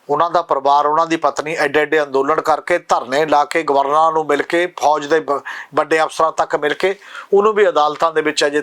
ਉਹਨਾਂ ਦਾ ਪਰਿਵਾਰ ਉਹਨਾਂ ਦੀ ਪਤਨੀ ਐਡੇ ਐਡੇ ਅੰਦੋਲਨ ਕਰਕੇ ਧਰਨੇ ਲਾ ਕੇ ਗਵਰਨਰਾਂ ਨੂੰ ਮਿਲ ਕੇ ਫੌਜ ਦੇ ਬ- ਵੱਡੇ ਅਫਸਰਾਂ ਤੱਕ ਮਿਲ ਕੇ ਉਹਨੂੰ ਵੀ ਅਦਾਲਤਾਂ ਦੇ ਵਿੱਚ ਅਜੇ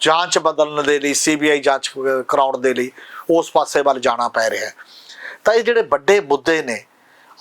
ਜਾਂਚ ਬਦਲਣ ਦੇ ਲਈ ਸੀਬੀਆਈ ਜਾਂਚ ਅ, ਕਰਾਉਣ ਦੇ ਲਈ ਉਸ ਪਾਸੇ ਵੱਲ ਜਾਣਾ ਪੈ ਰਿਹਾ ਤਾਂ ਇਹ ਜਿਹੜੇ ਵੱਡੇ ਮੁੱਦੇ ਨੇ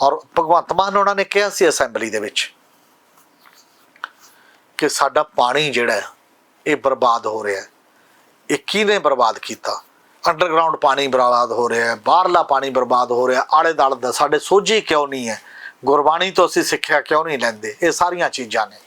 ਔਰ ਭਗਵੰਤ ਮਾਨ ਉਹਨਾਂ ਨੇ ਕਿਹਾ ਸੀ ਅਸੈਂਬਲੀ ਦੇ ਵਿੱਚ ਕਿ ਸਾਡਾ ਪਾਣੀ ਜਿਹੜਾ ਇਹ ਬਰਬਾਦ ਹੋ ਰਿਹਾ ਹੈ। ਇਹ ਕਿਹਨੇ ਬਰਬਾਦ ਕੀਤਾ? ਅੰਡਰਗਰਾਉਂਡ ਪਾਣੀ ਬਰਬਾਦ ਹੋ ਰਿਹਾ ਹੈ, ਬਾਹਰਲਾ ਪਾਣੀ ਬਰਬਾਦ ਹੋ ਰਿਹਾ ਆਲੇ ਦਾਲੇ ਦਾ ਸਾਡੇ ਸੋਝੀ ਕਿਉਂ ਨਹੀਂ ਹੈ? ਗੁਰਬਾਣੀ ਤੋਂ ਅਸੀਂ ਸਿੱਖਿਆ ਕਿਉਂ ਨਹੀਂ ਲੈਂਦੇ? ਇਹ ਸਾਰੀਆਂ ਚੀਜ਼ਾਂ ਨੇ।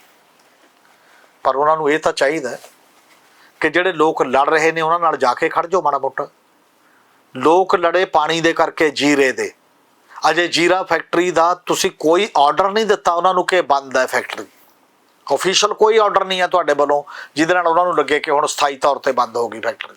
ਪਰ ਉਹਨਾਂ ਨੂੰ ਇਹ ਤਾਂ ਚਾਹੀਦਾ ਕਿ ਜਿਹੜੇ ਲੋਕ ਲੜ ਰਹੇ ਨੇ, ਉਹਨਾਂ ਨਾਲ ਜਾ ਕੇ ਖੜ ਜਾਓ ਮਾੜਾ ਮੋਟਾ। ਲੋਕ ਲੜੇ ਪਾਣੀ ਦੇ ਕਰਕੇ ਜੀਰੇ ਦੇ। ਅਜੇ ਜੀਰਾ ਫੈਕਟਰੀ ਦਾ ਤੁਸੀਂ ਕੋਈ ਆਰਡਰ ਨਹੀਂ ਦਿੱਤਾ ਉਹਨਾਂ ਨੂੰ ਕਿ ਬੰਦ ਹੈ ਫੈਕਟਰੀ। ਅਫੀਸ਼ੀਅਲ ਕੋਈ ਆਰਡਰ ਨਹੀਂ ਹੈ ਤੁਹਾਡੇ ਵੱਲੋਂ, ਜਿਹਦੇ ਨਾਲ ਉਹਨਾਂ ਨੂੰ ਲੱਗੇ ਕਿ ਹੁਣ ਸਥਾਈ ਤੌਰ ਤੇ ਬੰਦ ਹੋ ਗਈ ਫੈਕਟਰੀ।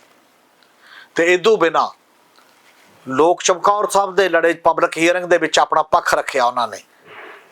ਤੇ ਇਦੋਂ ਬਿਨਾ ਲੋਕ ਚਮਕੌਰ ਸਾਹਿਬ ਦੇ ਲੜੇ ਪਬਲਿਕ ਹੀਅਰਿੰਗ ਦੇ ਵਿੱਚ ਆਪਣਾ ਪੱਖ ਰੱਖਿਆ ਉਹਨਾਂ ਨੇ।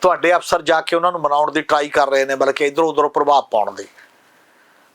ਤੁਹਾਡੇ ਅਫਸਰ ਜਾ ਕੇ ਉਹਨਾਂ ਨੂੰ ਮਨਾਉਣ ਦੀ ਟਰਾਈ ਕਰ ਰਹੇ ਨੇ, ਬਲਕਿ ਇਧਰ ਉਧਰ ਪ੍ਰਭਾਵ ਪਾਉਣ ਦੀ।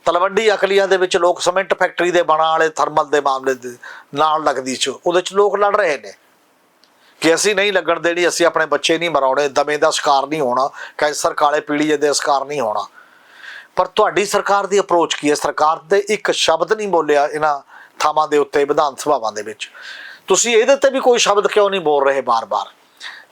ਤਲਵੰਡੀ ਅਕਲੀਆਂ ਦੇ ਵਿੱਚ ਲੋਕ ਸਮਿੰਟ ਫੈਕਟਰੀ ਦੇ ਬਣਾ ਵਾਲੇ ਥਰਮਲ ਦੇ ਮਾਮਲੇ ਦੇ ਨਾਲ ਲੱਗਦੀ ਚ, ਉਹਦੇ ਚ ਲੋਕ ਲੜ ਰਹੇ ਨੇ। ਕਿ ਅਸੀਂ ਨਹੀਂ ਲੱਗਣ ਦੇਣੀ, ਅਸੀਂ ਆਪਣੇ ਬੱਚੇ ਨਹੀਂ ਮਰਾਉਣੇ, ਦਮੇ ਦਾ ਸ਼ਿਕਾਰ ਨਹੀਂ ਹੋਣਾ, ਕੈਂਸਰ, ਕਾਲੇ ਪੀੜੀਏ ਦੇ ਸ਼ਿਕਾਰ ਨਹੀਂ ਹੋਣਾ। ਪਰ ਤੁਹਾਡੀ ਸਰਕਾਰ ਦੀ ਅਪਰੋਚ ਕੀ ਹੈ? ਸਰਕਾਰ ਦੇ ਇੱਕ ਸ਼ਬਦ ਨਹੀਂ ਬੋਲਿਆ ਇਹਨਾਂ ਥਾਵਾਂ ਦੇ ਉੱਤੇ, ਵਿਧਾਨ ਸਭਾਵਾਂ ਦੇ ਵਿੱਚ। ਤੁਸੀਂ ਇਹਦੇ ਤੇ ਵੀ ਕੋਈ ਸ਼ਬਦ ਕਿਉਂ ਨਹੀਂ ਬੋਲ ਰਹੇ ਬਾਰ-ਬਾਰ?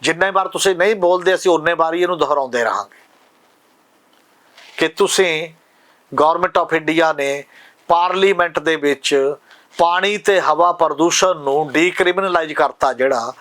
ਜਿੰਨੇ ਵਾਰ ਤੁਸੀਂ ਨਹੀਂ ਬੋਲਦੇ, ਅਸੀਂ ਉਨੇ ਵਾਰ ਹੀ ਇਹਨੂੰ ਦੁਹਰਾਉਂਦੇ ਰਹਾਂਗੇ। ਕਿ ਤੁਸੀਂ ਗਵਰਨਮੈਂਟ ਆਫ ਇੰਡੀਆ ਨੇ ਪਾਰਲੀਮੈਂਟ ਦੇ ਵਿੱਚ ਪਾਣੀ ਤੇ ਹਵਾ ਪ੍ਰਦੂਸ਼ਣ ਨੂੰ ਡੀਕ੍ਰਿਮੀਨਲਾਈਜ਼ ਕਰਤਾ ਜਿਹੜਾ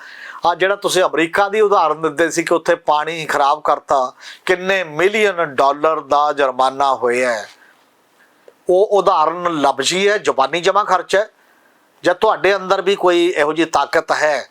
ਆ ਜਿਹੜਾ ਤੁਸੀਂ ਅਮਰੀਕਾ ਦੀ ਉਦਾਹਰਨ ਦਿੰਦੇ ਸੀ ਕਿ ਉੱਥੇ ਪਾਣੀ ਖਰਾਬ ਕਰਤਾ, ਕਿੰਨੇ ਮਿਲੀਅਨ ਡਾਲਰ ਦਾ ਜੁਰਮਾਨਾ ਹੋਇਆ ਉਹ ਉਦਾਹਰਨ ਲਬਜ਼ੀ ਹੈ, ਜ਼ਬਾਨੀ ਜਮਾ ਖਰਚ ਹੈ। ਜਾਂ ਤੁਹਾਡੇ ਅੰਦਰ ਵੀ ਕੋਈ ਇਹੋ ਜਿਹੀ ਤਾਕਤ ਹੈ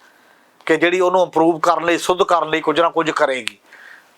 ਕਿ ਜਿਹੜੀ ਉਹਨੂੰ ਇੰਪਰੂਵ ਕਰਨ ਲਈ, ਸੁੱਧ ਕਰਨ ਲਈ ਕੁਝ ਨਾ ਕੁਝ ਕਰੇਗੀ?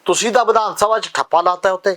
ਤੁਸੀਂ ਤਾਂ ਵਿਧਾਨ ਸਭਾ 'ਚ ਠੱਪਾ ਲਾਤਾ ਉੱਤੇ।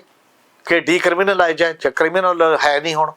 ਕਿ ਡੀਕ੍ਰਿਮੀਨਲਾਈਜ਼ ਹੈ, ਜਾਂ ਕ੍ਰਿਮੀਨਲ ਹੈ ਨਹੀਂ ਹੁਣ।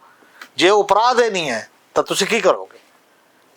ਜੇ ਉਹ ਅਪਰਾਧ ਹੀ ਨਹੀਂ ਹੈ, ਤਾਂ ਤੁਸੀਂ ਕੀ ਕਰੋਗੇ?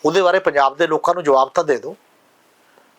ਉਹਦੇ ਬਾਰੇ ਪੰਜਾਬ ਦੇ ਲੋਕਾਂ ਨੂੰ ਜਵਾਬ ਤਾਂ ਦੇ ਦਿਓ।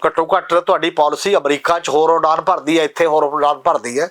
ਘੱਟੋ ਘੱਟ ਤੁਹਾਡੀ ਪਾਲਿਸੀ ਅਮਰੀਕਾ 'ਚ ਹੋਰ ਉਡਾਨ ਭਰਦੀ ਹੈ, ਇੱਥੇ ਹੋਰ ਉਡਾਨ ਭਰਦੀ ਹੈ।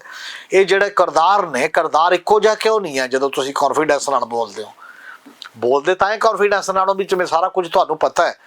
ਇਹ ਜਿਹੜੇ ਕਰਦਾਰ ਨੇ, ਕਰਦਾਰ ਇੱਕੋ ਜਿਹਾ ਕਿਉਂ ਨਹੀਂ ਹੈ ਜਦੋਂ ਤੁਸੀਂ ਕੌਨਫੀਡੈਂਸ ਨਾਲ ਬੋਲਦੇ ਹੋ? ਬੋਲਦੇ ਤਾਂ ਹੈ ਕੌਨਫੀਡੈਂਸ ਨਾਲੋਂ ਵੀ ਜਿਵੇਂ ਸਾਰਾ ਕੁਝ ਤੁਹਾਨੂੰ ਪਤਾ ਹੈ।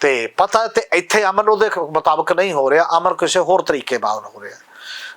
ਤੇ ਪਤਾ ਤੇ ਇੱਥੇ ਅਮਲ ਉਹਦੇ ਮੁਤਾਬਕ ਨਹੀਂ ਹੋ ਰਿਹਾ ਅਮਲ ਕਿਸੇ ਹੋਰ ਤਰੀਕੇ ਨਾਲ ਹੋ ਰਿਹਾ।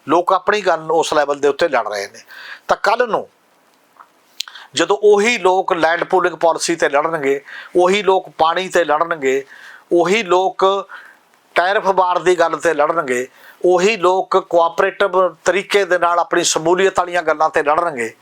ਲੋਕ ਆਪਣੀ ਗੱਲ ਉਸ ਲੈਵਲ ਦੇ ਉੱਤੇ ਲੜ ਰਹੇ ਨੇ। ਤਾਂ ਕੱਲ ਨੂੰ ਜਦੋਂ ਉਹੀ ਲੋਕ ਲੈਂਡ ਪੂਲਿੰਗ ਪਾਲਿਸੀ ਤੇ ਲੜਨਗੇ, ਉਹੀ ਲੋਕ ਪਾਣੀ ਤੇ ਲੜਨਗੇ, ਉਹੀ ਲੋਕ ਟੈਰਿਫ ਬਾਰ ਦੀ ਗੱਲ ਤੇ ਲੜਨਗੇ, ਉਹੀ ਲੋਕ ਕੋਆਪਰੇਟਿਵ ਤਰੀਕੇ ਦੇ ਨਾਲ ਆਪਣੀ ਸ਼ਮੂਲੀਅਤ ਵਾਲੀਆਂ ਗੱਲਾਂ ਤੇ ਲੜਨਗੇ,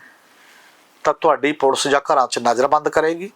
ਤਾਂ ਤੁਹਾਡੀ ਪੁਲਿਸ ਜਾਂ ਘਰਾਂ 'ਚ ਨਜ਼ਰਬੰਦ ਕਰੇਗੀ,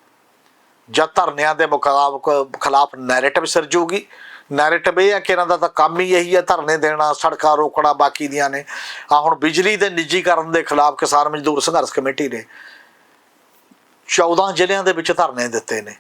ਜਾਂ ਧਰਨਿਆਂ ਦੇ ਮੁਕਾਬਕ ਖਿਲਾਫ ਨੈਰੇਟਿਵ ਸਿਰਜੂਗੀ। ਨੈਰੇਟਿਵ ਇਹ ਹੈ ਕਿ ਇਹਨਾਂ ਦਾ ਤਾਂ ਕੰਮ ਹੀ ਇਹੀ ਹੈ, ਧਰਨੇ ਦੇਣਾ, ਸੜਕਾਂ ਰੋਕਣਾ ਬਾਕੀ ਦੀਆਂ ਨੇ। ਆ ਹੁਣ ਬਿਜਲੀ ਦੇ ਨਿੱਜੀਕਰਨ ਦੇ ਖਿਲਾਫ ਕਿਸਾਨ ਮਜ਼ਦੂਰ ਸੰਘਰਸ਼ ਕਮੇਟੀ ਨੇ 14 ਜ਼ਿਲ੍ਹਿਆਂ ਦੇ ਵਿੱਚ ਧਰਨੇ ਦਿੱਤੇ ਨੇ।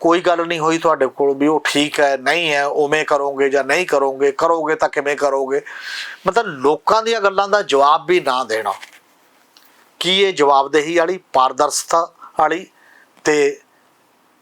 ਕੋਈ ਗੱਲ ਨਹੀਂ ਹੋਈ ਤੁਹਾਡੇ ਕੋਲ ਵੀ ਉਹ ਠੀਕ ਹੈ, ਨਹੀਂ ਹੈ, ਉਵੇਂ ਕਰੋਗੇ ਜਾਂ ਨਹੀਂ ਕਰੋਗੇ ਕਰੋਗੇ ਤਾਂ ਕਿਵੇਂ ਕਰੋਗੇ? ਮਤਲਬ ਲੋਕਾਂ ਦੀਆਂ ਗੱਲਾਂ ਦਾ ਜਵਾਬ ਵੀ ਨਾ ਦੇਣਾ। ਕੀ ਇਹ ਜਵਾਬਦੇਹੀ ਵਾਲੀ, ਪਾਰਦਰਸ਼ਤਾ ਵਾਲੀ ਤੇ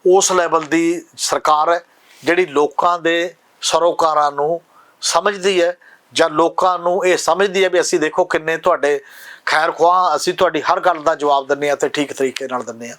ਉਸ ਲੈਵਲ ਦੀ ਸਰਕਾਰ ਹੈ ਜਿਹੜੀ ਲੋਕਾਂ ਦੇ ਸਰੋਕਾਰਾਂ ਨੂੰ ਸਮਝਦੀ ਹੈ ਜਾਂ ਲੋਕਾਂ ਨੂੰ ਇਹ ਸਮਝਦੀ ਹੈ ਵੀ ਅਸੀਂ ਦੇਖੋ ਕਿੰਨੇ ਤੁਹਾਡੇ ਖੈਰ ਖੁਆਹ ਅਸੀਂ ਤੁਹਾਡੀ ਹਰ ਗੱਲ ਦਾ ਜਵਾਬ ਦਿੰਨੇ ਆ ਤੇ ਠੀਕ ਤਰੀਕੇ ਨਾਲ ਦਿੰਨੇ ਆ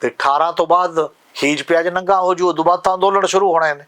ਤੇ 18 ਤੋਂ ਬਾਅਦ ਹੀਜ ਪਿਆਜ ਨੰਗਾ ਹੋ ਜੂ, ਉਦੋਂ ਬਾਅਦ ਤਾਂ ਅੰਦੋਲਨ ਸ਼ੁਰੂ ਹੋਣੇ ਨੇ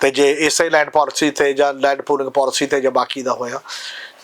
ਤੇ ਜੇ ਇਸੇ ਲੈਂਡ ਪਾਲਿਸੀ ਤੇ ਜਾਂ ਲੈਂਡ ਪੂਲਿੰਗ ਪਾਲਿਸੀ ਤੇ ਜਾਂ ਬਾਕੀ ਦਾ ਹੋਇਆ,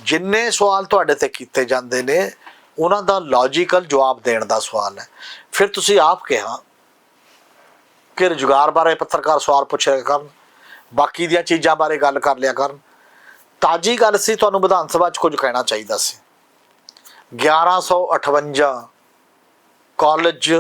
ਜਿੰਨੇ ਸਵਾਲ ਤੁਹਾਡੇ ਤੇ ਕੀਤੇ ਜਾਂਦੇ ਨੇ, ਉਹਨਾਂ ਦਾ ਲੌਜੀਕਲ ਜਵਾਬ ਦੇਣ ਦਾ ਸਵਾਲ ਹੈ। ਫਿਰ ਤੁਸੀਂ ਆਪ ਕਿਹਾ ਕਿ ਰੁਜ਼ਗਾਰ ਬਾਰੇ ਪੱਤਰਕਾਰ ਸਵਾਲ ਪੁੱਛਿਆ ਕਰਨ, ਬਾਕੀ ਦੀਆਂ ਚੀਜ਼ਾਂ ਬਾਰੇ ਗੱਲ ਕਰ ਲਿਆ ਕਰਨ। ਤਾਜੀ ਗੱਲ ਸੀ, ਤੁਹਾਨੂੰ ਵਿਧਾਨ ਸਭਾ 'ਚ ਕੁਝ ਕਹਿਣਾ ਚਾਹੀਦਾ ਸੀ। 1158 ਕਾਲਜ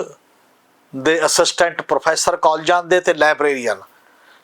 ਦੇ ਅਸਿਸਟੈਂਟ ਪ੍ਰੋਫੈਸਰ ਕਾਲਜਾਂ ਦੇ ਤੇ ਲਾਇਬ੍ਰੇਰੀਅਨ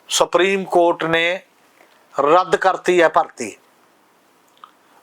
ਸੁਪਰੀਮ ਕੋਰਟ ਨੇ ਰੱਦ ਕਰਤੀ ਹੈ ਭਰਤੀ।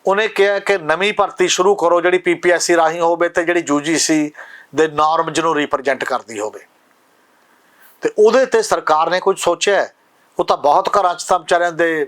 ਉਹਨੇ ਕਿਹਾ ਕਿ ਨਵੀਂ ਭਰਤੀ ਸ਼ੁਰੂ ਕਰੋ ਜਿਹੜੀ ਪੀਪੀਐਸਸੀ ਰਾਹੀਂ ਹੋਵੇ ਤੇ ਜਿਹੜੀ ਯੂਜੀਸੀ ਦੇ ਨਾਰਮਸ ਨੂੰ ਰਿਪਰੈਜ਼ੈਂਟ ਕਰਦੀ ਹੋਵੇ। ਤੇ ਉਹਦੇ ਤੇ ਸਰਕਾਰ ਨੇ ਕੁਝ ਸੋਚਿਆ ਉਹ ਤਾਂ ਬਹੁਤ ਘਰਾਂ 'ਚ ਤਾਂ ਵਿਚਾਰਿਆਂ ਦੇ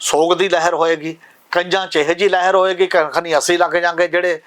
ਸੋਗ ਦੀ ਲਹਿਰ ਹੋਏਗੀ, ਕੰਜਾਂ 'ਚ ਇਹੋ ਜਿਹੀ ਲਹਿਰ ਹੋਏਗੀ ਕਿ ਅਸੀਂ ਲੱਗ ਜਾਾਂਗੇ ਜਿਹੜੇ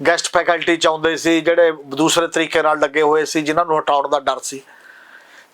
ਗੈਸਟ ਫੈਕਲਟੀ ਚ ਆਉਂਦੇ ਸੀ, ਜਿਹੜੇ ਦੂਸਰੇ ਤਰੀਕੇ ਨਾਲ ਲੱਗੇ ਹੋਏ ਸੀ, ਜਿਨ੍ਹਾਂ ਨੂੰ ਹਟਾਉਣ ਦਾ ਡਰ ਸੀ।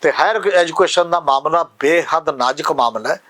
ਤੇ ਹਾਇਰ ਐਜੂਕੇਸ਼ਨ ਦਾ ਮਾਮਲਾ ਬੇਹੱਦ ਨਾਜ਼ੁਕ ਮਾਮਲਾ ਹੈ।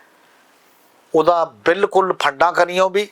ਉਹਦਾ ਬਿਲਕੁਲ ਫੰਡਾਂ ਕਨੀਓ ਵੀ,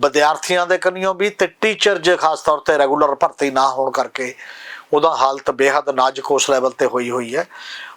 ਵਿਦਿਆਰਥੀਆਂ ਦੇ ਕਨੀਓ ਵੀ, ਤੇ ਟੀਚਰ ਜੇ ਖਾਸ ਤੌਰ ਤੇ ਰੈਗੂਲਰ ਭਰਤੀ ਨਾ ਹੋਣ ਕਰਕੇ ਉਹਦਾ ਹਾਲਤ ਬੇਹੱਦ ਨਾਜ਼ੁਕ ਉਸ ਲੈਵਲ ਤੇ ਹੋਈ ਹੋਈ ਹੈ।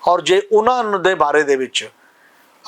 ਔਰ ਜੇ ਉਹਨਾਂ ਦੇ ਬਾਰੇ ਦੇ ਵਿੱਚ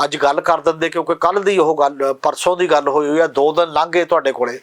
ਅੱਜ ਗੱਲ ਕਰ ਦਿੰਦੇ, ਕਿਉਂਕਿ ਕੱਲ ਦੀ ਉਹ ਗੱਲ, ਪਰਸੋਂ ਦੀ ਗੱਲ ਹੋਈ ਹੋਈ ਹੈ, ਦੋ ਦਿਨ ਲੰਘ ਗਏ ਤੁਹਾਡੇ ਕੋਲੇ।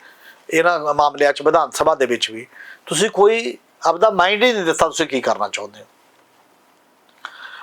ਇਹਨਾਂ ਮਾਮਲਿਆਂ 'ਚ ਵਿਧਾਨ ਸਭਾ ਦੇ ਵਿੱਚ ਵੀ। ਤੁਸੀਂ ਕੋਈ ਆਪਦਾ ਮਾਈਂਡ ਹੀ ਨਹੀਂ ਦਿੱਤਾ ਤੁਸੀਂ ਕੀ ਕਰਨਾ ਚਾਹੁੰਦੇ ਹੋ।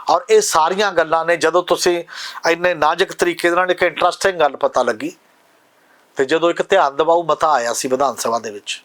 ਔਰ ਇਹ ਸਾਰੀਆਂ ਗੱਲਾਂ ਨੇ ਜਦੋਂ ਤੁਸੀਂ ਇੰਨੇ ਨਾਜ਼ੁਕ ਤਰੀਕੇ ਦੇ ਨਾਲ ਇੱਕ ਇੰਟਰਸਟਿੰਗ ਗੱਲ ਪਤਾ ਲੱਗੀ, ਤੇ ਜਦੋਂ ਇੱਕ ਧਿਆਨ ਦਿਵਾਉ ਮਤਾ ਆਇਆ ਸੀ ਵਿਧਾਨ ਸਭਾ ਦੇ ਵਿੱਚ।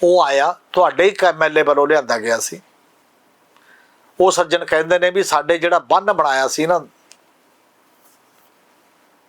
ਉਹ ਆਇਆ, ਤੁਹਾਡੇ ਹੀ ਐਮਐਲਏ ਵੱਲੋਂ ਲਿਆਂਦਾ ਗਿਆ ਸੀ। ਉਹ ਸੱਜਣ ਕਹਿੰਦੇ ਨੇ ਵੀ ਸਾਡੇ ਜਿਹੜਾ ਬੰਨ ਬਣਾਇਆ ਸੀ ਨਾ,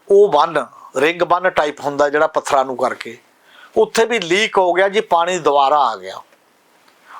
ਉਹ ਬੰਨ ਰਿੰਗ ਬੰਨ ਟਾਈਪ ਹੁੰਦਾ ਜਿਹੜਾ ਪੱਥਰਾਂ ਨੂੰ ਕਰਕੇ। ਉੱਥੇ ਵੀ ਲੀਕ ਹੋ ਗਿਆ ਜੀ, ਪਾਣੀ ਦੁਬਾਰਾ ਆ ਗਿਆ।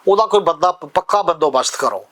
ਉਹਦਾ ਕੋਈ ਬੰਦਾ ਪੱਕਾ ਬੰਦੋਬਸਤ ਕਰੋ।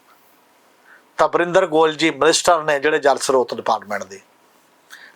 ਤਾਂ ਬਰਿੰਦਰ ਗੋਇਲ ਜੀ ਮਿਨਿਸਟਰ ਨੇ ਜਿਹੜੇ ਜਲ ਸਰੋਤ ਡਿਪਾਰਟਮੈਂਟ ਦੇ।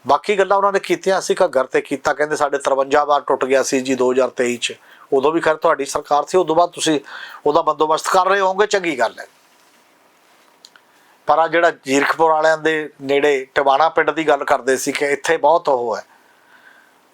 ਬਾਕੀ ਗੱਲਾਂ ਉਹਨਾਂ ਨੇ ਕੀਤੀਆਂ ਸੀ ਘੱਗਰ ਤੇ ਕੀਤਾ, ਕਹਿੰਦੇ ਸਾਡੇ 53 ਵਾਰ ਟੁੱਟ ਗਿਆ ਸੀ ਜੀ 2023 ਚ। ਉਦੋਂ ਵੀ ਖੈਰ ਤੁਹਾਡੀ ਸਰਕਾਰ ਸੀ, ਉਦੋਂ ਬਾਅਦ ਤੁਸੀਂ ਉਹਦਾ ਬੰਦੋਬਸਤ ਕਰ ਰਹੇ ਹੋਵੋਗੇ, ਚੰਗੀ ਗੱਲ ਹੈ। ਪਰ ਆ ਜਿਹੜਾ ਜੀਰਖਪੁਰ ਵਾਲਿਆਂ ਦੇ ਨੇੜੇ ਟਿਵਾਣਾ ਪਿੰਡ ਦੀ ਗੱਲ ਕਰਦੇ ਸੀ ਕਿ ਇੱਥੇ ਬਹੁਤ ਉਹ ਹੈ।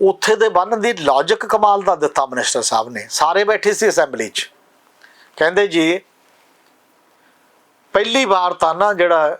ਉੱਥੇ ਦੇ ਬੰਨ ਦੀ ਲੌਜੀਕ ਕਮਾਲ ਦਾ ਦਿੱਤਾ ਮਿਨਿਸਟਰ ਸਾਹਿਬ ਨੇ। ਸਾਰੇ ਬੈਠੇ ਸੀ ਅਸੈਂਬਲੀ 'ਚ। ਕਹਿੰਦੇ ਜੀ, ਪਹਿਲੀ ਵਾਰ ਤਾਂ ਨਾ ਜਿਹੜਾ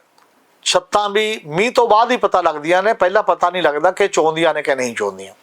ਛੱਤਾਂ ਵੀ ਮੀਂਹ ਤੋਂ ਬਾਅਦ ਹੀ ਪਤਾ ਲੱਗਦੀਆਂ ਨੇ, ਪਹਿਲਾਂ ਪਤਾ ਨਹੀਂ ਲੱਗਦਾ ਕਿ ਚੋਂਦੀਆਂ ਨੇ ਕਿ ਨਹੀਂ ਚੋਂਦੀਆਂ।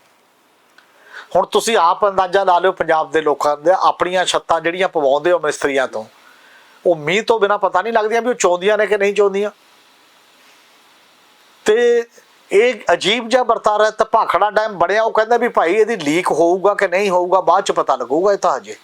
ਹੁਣ ਤੁਸੀਂ ਆਪ ਅੰਦਾਜ਼ਾ ਲਾ ਲਿਓ ਪੰਜਾਬ ਦੇ ਲੋਕਾਂ ਦੇ, ਆਪਣੀਆਂ ਛੱਤਾਂ ਜਿਹੜੀਆਂ ਪਵਾਉਂਦੇ ਹੋ ਮਿਸਤਰੀਆਂ ਤੋਂ, ਉਹ ਮੀਂਹ ਤੋਂ ਬਿਨਾ ਪਤਾ ਨਹੀਂ ਲੱਗਦੀਆਂ ਵੀ ਉਹ ਚੋਂਦੀਆਂ ਨੇ ਕਿ ਨਹੀਂ ਚੋਂਦੀਆਂ। ਤੇ ਇਹ ਅਜੀਬ ਜਿਹਾ ਵਰਤਾਰਾ ਹੈ ਤਾਂ ਭਾਖੜਾ ਡੈਮ ਬਣਿਆ, ਉਹ ਕਹਿੰਦਾ ਵੀ ਭਾਈ ਇਹਦੀ ਲੀਕ ਹੋਊਗਾ ਕਿ ਨਹੀਂ ਹੋਊਗਾ, ਬਾਅਦ ਚ ਪਤਾ ਲੱਗੂਗਾ ਇਹ ਤਾਂ ਹਜੇ।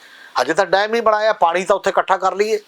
ਹਜੇ ਤਾਂ ਡੈਮ ਹੀ ਬਣਾਇਆ, ਪਾਣੀ ਤਾਂ ਉੱਥੇ ਇਕੱਠਾ ਕਰ ਲਈਏ।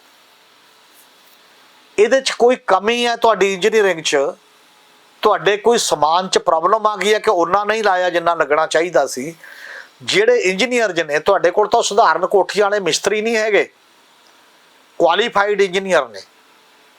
ਇਹਦੇ ਚ ਕੋਈ ਕਮੀ ਹੈ ਤੁਹਾਡੀ ਇੰਜੀਨੀਅਰਿੰਗ ਚ? ਤੁਹਾਡੇ ਕੋਈ ਸਮਾਨ ਚ ਪ੍ਰੋਬਲਮ ਆ ਗਈ ਹੈ ਕਿ ਉਹਨਾਂ ਨਹੀਂ ਲਾਇਆ ਜਿੰਨਾ ਲੱਗਣਾ ਚਾਹੀਦਾ ਸੀ? ਜਿਹੜੇ ਇੰਜੀਨੀਅਰ ਨੇ, ਤੁਹਾਡੇ ਕੋਲ ਤਾਂ ਸਧਾਰਨ ਕੋਠੀ ਵਾਲੇ ਮਿਸਤਰੀ ਨਹੀਂ ਹੈਗੇ। ਕੁਆਲੀਫਾਈਡ ਇੰਜੀਨੀਅਰ ਨੇ,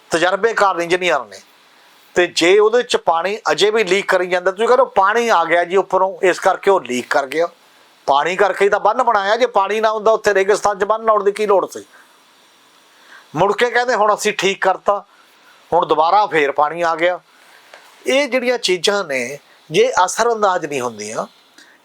ਤਜਰਬੇਕਾਰ ਇੰਜੀਨੀਅਰ ਨੇ। ਤੇ ਜੇ ਉਹਦੇ ਚ ਪਾਣੀ ਅਜੇ ਵੀ ਲੀਕ ਕਰੀ ਜਾਂਦਾ, ਤੁਸੀਂ ਕਹਿੰਦੇ ਪਾਣੀ ਆ ਗਿਆ ਜੀ ਉੱਪਰੋਂ, ਇਸ ਕਰਕੇ ਉਹ ਲੀਕ ਕਰ ਗਿਆ। ਪਾਣੀ ਕਰਕੇ ਹੀ ਤਾਂ ਬੰਨ ਬਣਾਇਆ, ਜੇ ਪਾਣੀ ਨਾ ਹੁੰਦਾ ਉੱਥੇ ਰੇਗਿਸਤਾਨ 'ਚ ਬੰਨ ਲਾਉਣ ਦੀ ਕੀ ਲੋੜ ਸੀ? ਮੁੜ ਕੇ ਕਹਿੰਦੇ ਹੁਣ ਅਸੀਂ ਠੀਕ ਕਰਤਾ, ਹੁਣ ਦੁਬਾਰਾ ਫੇਰ ਪਾਣੀ ਆ ਗਿਆ। ਇਹ ਜਿਹੜੀਆਂ ਚੀਜ਼ਾਂ ਨੇ, ਜੇ ਅਸਰ ਅੰਦਾਜ਼ ਨਹੀਂ ਹੁੰਦੀਆਂ,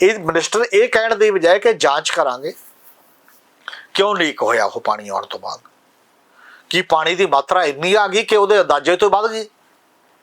ਇਹ ਮਿਨਿਸਟਰ ਇਹ ਕਹਿਣ ਦੀ ਬਜਾਏ ਕਿ ਜਾਂਚ ਕਰਾਂਗੇ, ਕਿਉਂ ਲੀਕ ਹੋਇਆ ਉਹ ਪਾਣੀ ਆਉਣ ਤੋਂ ਬਾਅਦ? ਕੀ ਪਾਣੀ ਦੀ ਮਾਤਰਾ ਇੰਨੀ ਆ ਗਈ ਕਿ ਉਹਦੇ ਅੰਦਾਜ਼ੇ ਤੋਂ ਵੱਧ ਗਈ?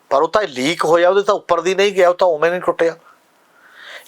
ਪਰ ਉਹ ਤਾਂ ਲੀਕ ਹੋਇਆ, ਉਹਦੇ ਤਾਂ ਉੱਪਰ ਦੀ ਨਹੀਂ ਗਿਆ, ਉਹ ਤਾਂ ਉਵੇਂ ਨਹੀਂ ਟੁੱਟਿਆ।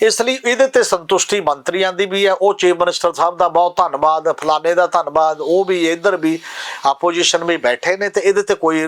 ਇਸ ਲਈ ਇਹਦੇ ਤੇ ਸੰਤੁਸ਼ਟੀ ਮੰਤਰੀਆਂ ਦੀ ਵੀ ਹੈ, ਉਹ ਚੀਫ ਮਿਨਿਸਟਰ ਸਾਹਿਬ ਦਾ ਬਹੁਤ ਧੰਨਵਾਦ, ਫਲਾਣੇ ਦਾ ਧੰਨਵਾਦ, ਉਹ ਵੀ, ਇੱਧਰ ਵੀ, ਆਪੋਜੀਸ਼ਨ ਵੀ ਬੈਠੇ ਨੇ ਤੇ ਇਹਦੇ ਤੇ ਕੋਈ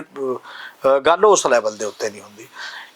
ਗੱਲ ਉਸ ਲੈਵਲ ਦੇ ਉੱਤੇ ਨਹੀਂ ਹੁੰਦੀ।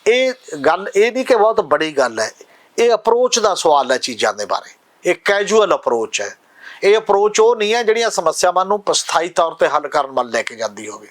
ਇਹ ਗੱਲ, ਇਹ ਨਹੀਂ ਕਿ ਬਹੁਤ ਬੜੀ ਗੱਲ ਹੈ, ਇਹ ਅਪਰੋਚ ਦਾ ਸਵਾਲ ਹੈ ਚੀਜ਼ਾਂ ਦੇ ਬਾਰੇ। ਇਹ ਕੈਜੂਅਲ ਅਪਰੋਚ ਹੈ। ਇਹ ਅਪਰੋਚ ਉਹ ਨਹੀਂ ਹੈ ਜਿਹੜੀਆਂ ਸਮੱਸਿਆਵਾਂ ਨੂੰ ਪਸਥਾਈ ਤੌਰ ਤੇ ਹੱਲ ਕਰਨ ਵੱਲ ਲੈ ਕੇ ਜਾਂਦੀ ਹੋਵੇ।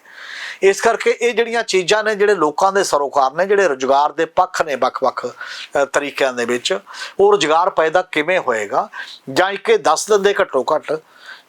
ਇਸ ਕਰਕੇ ਇਹ ਜਿਹੜੀਆਂ ਚੀਜ਼ਾਂ ਨੇ, ਜਿਹੜੇ ਲੋਕਾਂ ਦੇ ਸਰੋਕਾਰ ਨੇ, ਜਿਹੜੇ ਰੁਜ਼ਗਾਰ ਦੇ ਪੱਖ ਨੇ ਵੱਖ-ਵੱਖ ਤਰੀਕਿਆਂ ਦੇ ਵਿੱਚ, ਉਹ ਰੁਜ਼ਗਾਰ ਪੈਦਾ ਕਿਵੇਂ ਹੋਏਗਾ? ਜਾਂ ਇੱਕ ਇਹ ਦੱਸ ਦਿੰਦੇ ਘੱਟੋ ਘੱਟ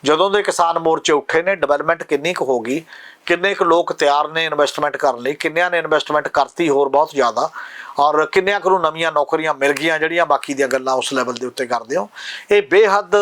ਜਦੋਂ ਦੇ ਕਿਸਾਨ ਮੋਰਚੇ ਉੱਠੇ ਨੇ ਡਿਵੈਲਪਮੈਂਟ ਕਿੰਨੀ ਕੁ ਹੋ ਗਈ, ਕਿੰਨੇ ਕੁ ਲੋਕ ਤਿਆਰ ਨੇ ਇਨਵੈਸਟਮੈਂਟ ਕਰਨ ਲਈ, ਕਿੰਨਿਆਂ ਨੇ ਇਨਵੈਸਟਮੈਂਟ ਕਰਤੀ ਹੋਰ ਬਹੁਤ ਜ਼ਿਆਦਾ, ਔਰ ਕਿੰਨਿਆਂ ਕੁ ਨੂੰ ਨਵੀਆਂ ਨੌਕਰੀਆਂ ਮਿਲ ਗਈਆਂ, ਜਿਹੜੀਆਂ ਬਾਕੀ ਦੀਆਂ ਗੱਲਾਂ ਉਸ ਲੈਵਲ ਦੇ ਉੱਤੇ ਕਰਦੇ ਹੋ, ਇਹ ਬੇਹੱਦ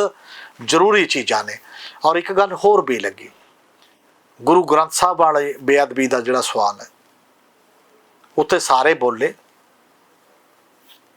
ਜ਼ਰੂਰੀ ਚੀਜ਼ਾਂ ਨੇ। ਔਰ ਇੱਕ ਗੱਲ ਹੋਰ ਵੀ ਲੱਗੀ। ਗੁਰੂ ਗ੍ਰੰਥ ਸਾਹਿਬ ਵਾਲੇ ਬੇਅਦਬੀ ਦਾ ਜਿਹੜਾ ਸਵਾਲ ਹੈ ਉੱਤੇ ਸਾਰੇ ਬੋਲੇ,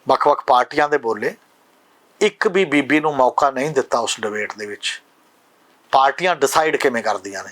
ਵੱਖ-ਵੱਖ ਪਾਰਟੀਆਂ ਦੇ ਬੋਲੇ, ਇੱਕ ਵੀ ਬੀਬੀ ਨੂੰ ਮੌਕਾ ਨਹੀਂ ਦਿੱਤਾ ਉਸ ਡਿਬੇਟ ਦੇ ਵਿੱਚ। ਪਾਰਟੀਆਂ ਡਿਸਾਈਡ ਕਿਵੇਂ ਕਰਦੀਆਂ ਨੇ।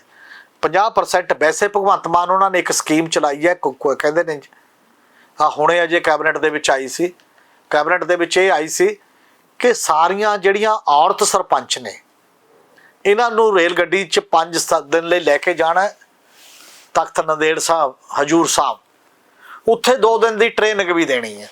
50% ਵੈਸੇ ਭਗਵੰਤ ਮਾਨ ਉਹਨਾਂ ਨੇ ਇੱਕ ਸਕੀਮ ਚਲਾਈ ਹੈ ਕਹਿੰਦੇ ਨੇ ਆ ਹੁਣੇ ਅਜੇ ਕੈਬਨਿਟ ਦੇ ਵਿੱਚ ਆਈ ਸੀ। ਕੈਬਨਿਟ ਦੇ ਵਿੱਚ ਇਹ ਆਈ ਸੀ ਕਿ ਸਾਰੀਆਂ ਜਿਹੜੀਆਂ ਔਰਤ ਸਰਪੰਚ ਨੇ, ਇਹਨਾਂ ਨੂੰ ਰੇਲ ਗੱਡੀ 'ਚ 5 ਦਿਨ ਲਈ ਲੈ ਕੇ ਜਾਣਾ ਤਖਤ ਨੰਦੇੜ ਸਾਹਿਬ, ਹਜੂਰ ਸਾਹਿਬ। ਉੱਥੇ 2 ਦਿਨ ਦੀ ਟ੍ਰੇਨਿੰਗ ਵੀ ਦੇਣੀ ਹੈ।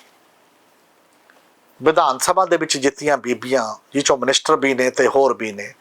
ਵਿਧਾਨ ਸਭਾ ਦੇ ਵਿੱਚ ਜਿੱਤੀਆਂ ਬੀਬੀਆਂ, ਜਿਹ ਚੋਂ ਮਿਨਿਸਟਰ ਵੀ ਨੇ ਤੇ ਹੋਰ ਵੀ ਨੇ,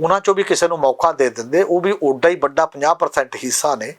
ਉਹਨਾਂ ਚੋਂ ਵੀ ਕਿਸੇ ਨੂੰ ਮੌਕਾ ਦੇ ਦਿੰਦੇ, ਉਹ ਵੀ ਓਡਾ ਹੀ ਵੱਡਾ 50% ਹਿੱਸਾ ਨੇ।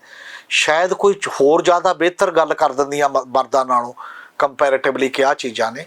ਸ਼ਾਇਦ ਕੋਈ ਹੋਰ ਜ਼ਿਆਦਾ ਬਿਹਤਰ ਗੱਲ ਕਰ ਦਿੰਦੀਆਂ ਮ- ਮਰਦਾਂ ਨਾਲੋਂ। ਕੰਪੈਰੀਟਿਵਲੀ ਕਿ ਆਹ ਚੀਜ਼ਾਂ ਨੇ,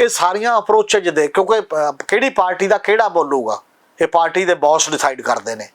ਇਹ ਸਾਰੀਆਂ ਅਪਰੋਚੇਜ ਦੇ, ਕਿਉਂਕਿ ਕਿਹੜੀ ਪਾਰਟੀ ਦਾ ਕਿਹੜਾ ਬੋਲੂਗਾ, ਇਹ ਪਾਰਟੀ ਦੇ ਬੌਸ ਡਿਸਾਈਡ ਕਰਦੇ ਨੇ।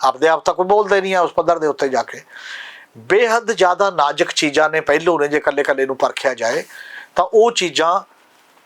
ਆਪਦੇ ਆਪ ਤਾਂ ਕੋਈ ਬੋਲਦੇ ਨਹੀਂ ਆ ਉਸ ਪੱਧਰ ਦੇ ਉੱਤੇ ਜਾ ਕੇ। ਬੇਹੱਦ ਜ਼ਿਆਦਾ ਨਾਜ਼ੁਕ ਚੀਜ਼ਾਂ ਨੇ ਪਹਿਲੋਂ ਨੇ ਜੇ ਕੱਲੇ ਕੱਲੇ ਨੂੰ ਪਰਖਿਆ ਜਾਏ, ਤਾਂ ਉਹ ਚੀਜ਼ਾਂ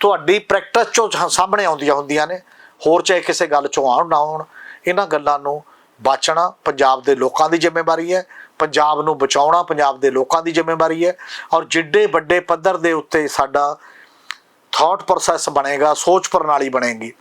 ਤੁਹਾਡੀ ਪ੍ਰੈਕਟਿਸ ਚੋਂ ਸਾਹਮਣੇ ਆਉਂਦੀਆਂ ਹੁੰਦੀਆਂ ਨੇ। ਹੋਰ ਚਾਹੇ ਕਿਸੇ ਗੱਲ ਚੋਂ ਆਉਣ ਨਾ ਆਉਣ, ਇਹਨਾਂ ਗੱਲਾਂ ਨੂੰ ਬਾਚਣਾ ਪੰਜਾਬ ਦੇ ਲੋਕਾਂ ਦੀ ਜ਼ਿੰਮੇਵਾਰੀ ਹੈ। ਪੰਜਾਬ ਨੂੰ ਬਚਾਉਣਾ ਪੰਜਾਬ ਦੇ ਲੋਕਾਂ ਦੀ ਜ਼ਿੰਮੇਵਾਰੀ ਹੈ ਔਰ ਜਿੱਡੇ ਵੱਡੇ ਪੱਧਰ ਦੇ ਉੱਤੇ ਸਾਡਾ ਥਾਟ ਪ੍ਰੋਸੈਸ ਬਣੇਗਾ, ਸੋਚ ਪ੍ਰਣਾਲੀ ਬਣੇਗੀ।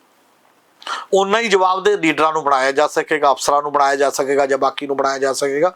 ਉਨਾ ਹੀ ਜਵਾਬ ਦੇ ਲੀਡਰਾਂ ਨੂੰ ਬਣਾਇਆ ਜਾ ਸਕੇਗਾ, ਅਫਸਰਾਂ ਨੂੰ ਬਣਾਇਆ ਜਾ ਸਕੇਗਾ ਜਾਂ ਬਾਕੀ ਨੂੰ ਬਣਾਇਆ ਜਾ ਸਕੇਗਾ।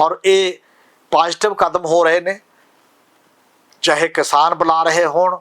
ਔਰ ਇਹ ਪੋਜ਼ਿਟਿਵ ਕਦਮ ਹੋ ਰਹੇ ਨੇ, ਚਾਹੇ ਕਿਸਾਨ ਬੁਲਾ ਰਹੇ ਹੋਣ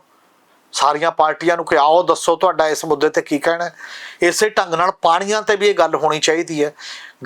ਸਾਰੀਆਂ ਪਾਰਟੀਆਂ ਨੂੰ ਕਿ ਆਓ ਦੱਸੋ ਤੁਹਾਡਾ ਇਸ ਮੁੱਦੇ ਤੇ ਕੀ ਕਹਿਣਾ ਇਸੇ ਢੰਗ ਨਾਲ ਪਾਣੀਆਂ ਤੇ ਵੀ ਇਹ ਗੱਲ ਹੋਣੀ ਚਾਹੀਦੀ ਹੈ।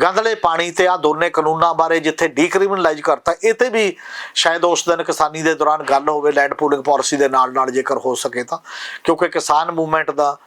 ਗੰਧਲੇ ਪਾਣੀ ਤੇ ਆ ਦੋਨੇ ਕਾਨੂੰਨਾਂ ਬਾਰੇ ਜਿੱਥੇ ਡੀਕ੍ਰਿਮੀਨਲਾਈਜ਼ ਕਰਤਾ, ਇਹ ਤੇ ਵੀ ਸ਼ਾਇਦ ਉਸ ਦਿਨ ਕਿਸਾਨੀ ਦੇ ਦੌਰਾਨ ਗੱਲ ਹੋਵੇ, ਲੈਂਡ ਪੂਲਿੰਗ ਪਾਲਿਸੀ ਦੇ ਨਾਲ ਨਾਲ ਜੇਕਰ ਹੋ ਸਕੇ ਤਾਂ। ਕਿਉਂਕਿ ਕਿਸਾਨ ਮੂਵਮੈਂਟ ਦਾ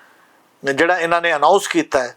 ਜਿਹੜਾ ਇਹਨਾਂ ਨੇ ਅਨਾਉਂਸ ਕੀਤਾ ਹੈ,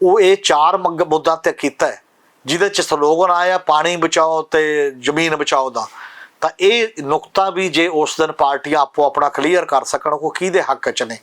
ਉਹ ਇਹ ਚਾਰ ਮੰਗ ਮੁੱਦਾ ਤੇ ਕੀਤਾ ਹੈ, ਜਿਹਦੇ ਚ ਸਲੋਗਨ ਆਇਆ, ਪਾਣੀ ਬਚਾਓ ਤੇ ਜ਼ਮੀਨ ਬਚਾਓ ਦਾ। ਤਾਂ ਇਹ ਨੁਕਤਾ ਵੀ ਜੇ ਉਸ ਦਿਨ ਪਾਰਟੀਆਂ ਆਪੋ ਆਪਣਾ ਕਲੀਅਰ ਕਰ ਸਕਣ, ਉਹ ਕਿਹਦੇ ਹੱਕ ਚ ਨੇ?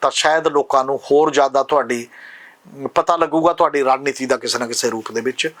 ਤਾਂ ਸ਼ਾਇਦ ਲੋਕਾਂ ਨੂੰ ਹੋਰ ਜ਼ਿਆਦਾ ਤੁਹਾਡੀ, ਪਤਾ ਲੱਗੂਗਾ ਤੁਹਾਡੀ ਰਣਨੀਤੀ ਦਾ ਕਿਸੇ ਨਾ ਕਿਸੇ ਰੂਪ ਦੇ ਵਿੱਚ।